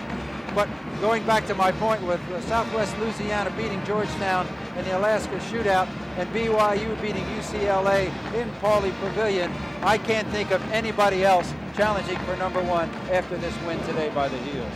But going back to my point with uh, Southwest Louisiana beating Georgetown in the Alaska shootout and BYU beating UCLA in Pauley Pavilion, I can't think of anybody else challenging for number one after this win today by the Heels.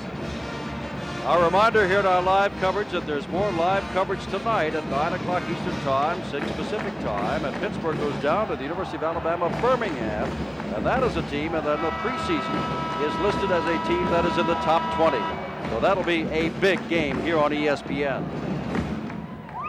A reminder here at our live coverage that there's more live coverage tonight at 9 o'clock Eastern Time, 6 Pacific Time, and Pittsburgh goes down to the University of Alabama Birmingham, and that is a team that in the preseason is listed as a team that is in the top 20. So that'll be a big game here on ESPN.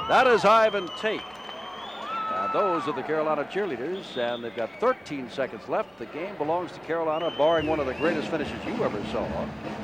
That is Ivan Tate those are the Carolina cheerleaders, and they've got 13 seconds left. The game belongs to Carolina, barring one of the greatest finishes you ever saw.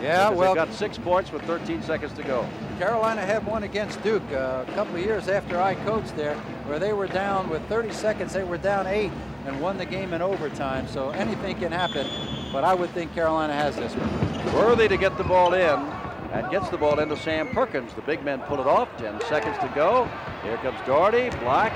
Yeah, well, they've got six points with 13 seconds to go. Carolina had one against Duke uh, a couple of years after I coached there, where they were down with 30 seconds. They were down eight and won the game in overtime. So anything can happen, but I would think Carolina has this one. Worthy to get the ball in and gets the ball into Sam Perkins. The big men pull it off. 10 seconds to go. Here comes Doherty. Black.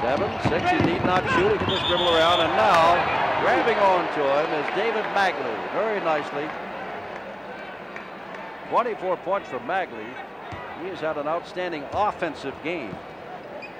Seven, six. He need not shoot. He can just dribble around. And now, grabbing onto him is David Magley. Very nicely. 24 points for Magley. He has had an outstanding offensive game.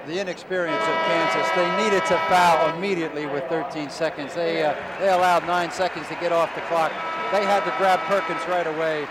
The inexperience of Kansas. They needed to foul immediately with 13 seconds. They uh, they allowed nine seconds to get off the clock. They had to grab Perkins right away.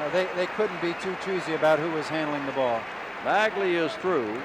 Uh, they, they couldn't be too choosy about who was handling the ball. Magley is through.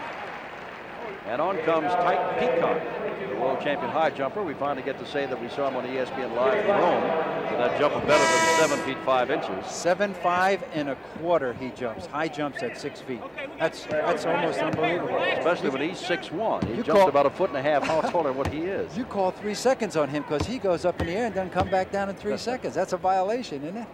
And on comes Tyke Peacock, the world champion high jumper. We finally get to say that we saw him on ESPN Live in Rome with that jump of better than seven feet five inches. Seven five and a quarter he jumps. High jumps at six feet. That's that's almost unbelievable. Especially when he's six one. He you jumps call, about a foot and a half how taller than what he is. You call three seconds on him because he goes up in the air and doesn't come back down in three seconds. That's a violation, isn't it?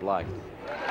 Black.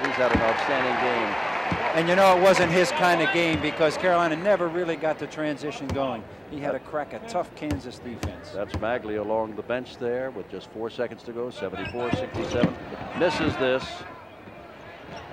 He's had an outstanding game. And you know, it wasn't his kind of game because Carolina never really got the transition going. He had to crack a tough Kansas defense. That's Magley along the bench there with just four seconds to go, 74 67. Misses this.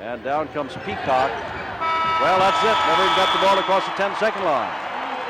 And down comes Peacock. Well, that's it. Never even got the ball across the 10 second line.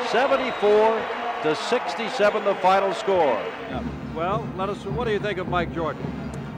74 to 67, the final score. Yeah. Well, let us. What do you think of Mike Jordan?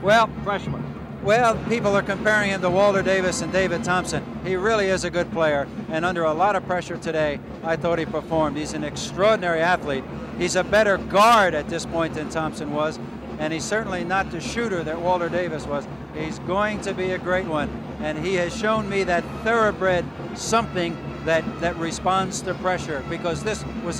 Well, freshman. Well, people are comparing him to Walter Davis and David Thompson. He really is a good player, and under a lot of pressure today, I thought he performed. He's an extraordinary athlete. He's a better guard at this point than Thompson was, and he's certainly not the shooter that Walter Davis was. He's going to be a great one, and he has shown me that thoroughbred something that, that responds to pressure because this was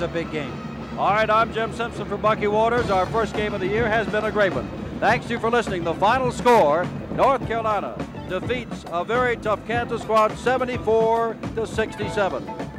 a big game. All right, I'm Jim Simpson for Bucky Waters. Our first game of the year has been a great one. Thanks you for listening. The final score, North Carolina defeats a very tough Kansas squad 74 to 67.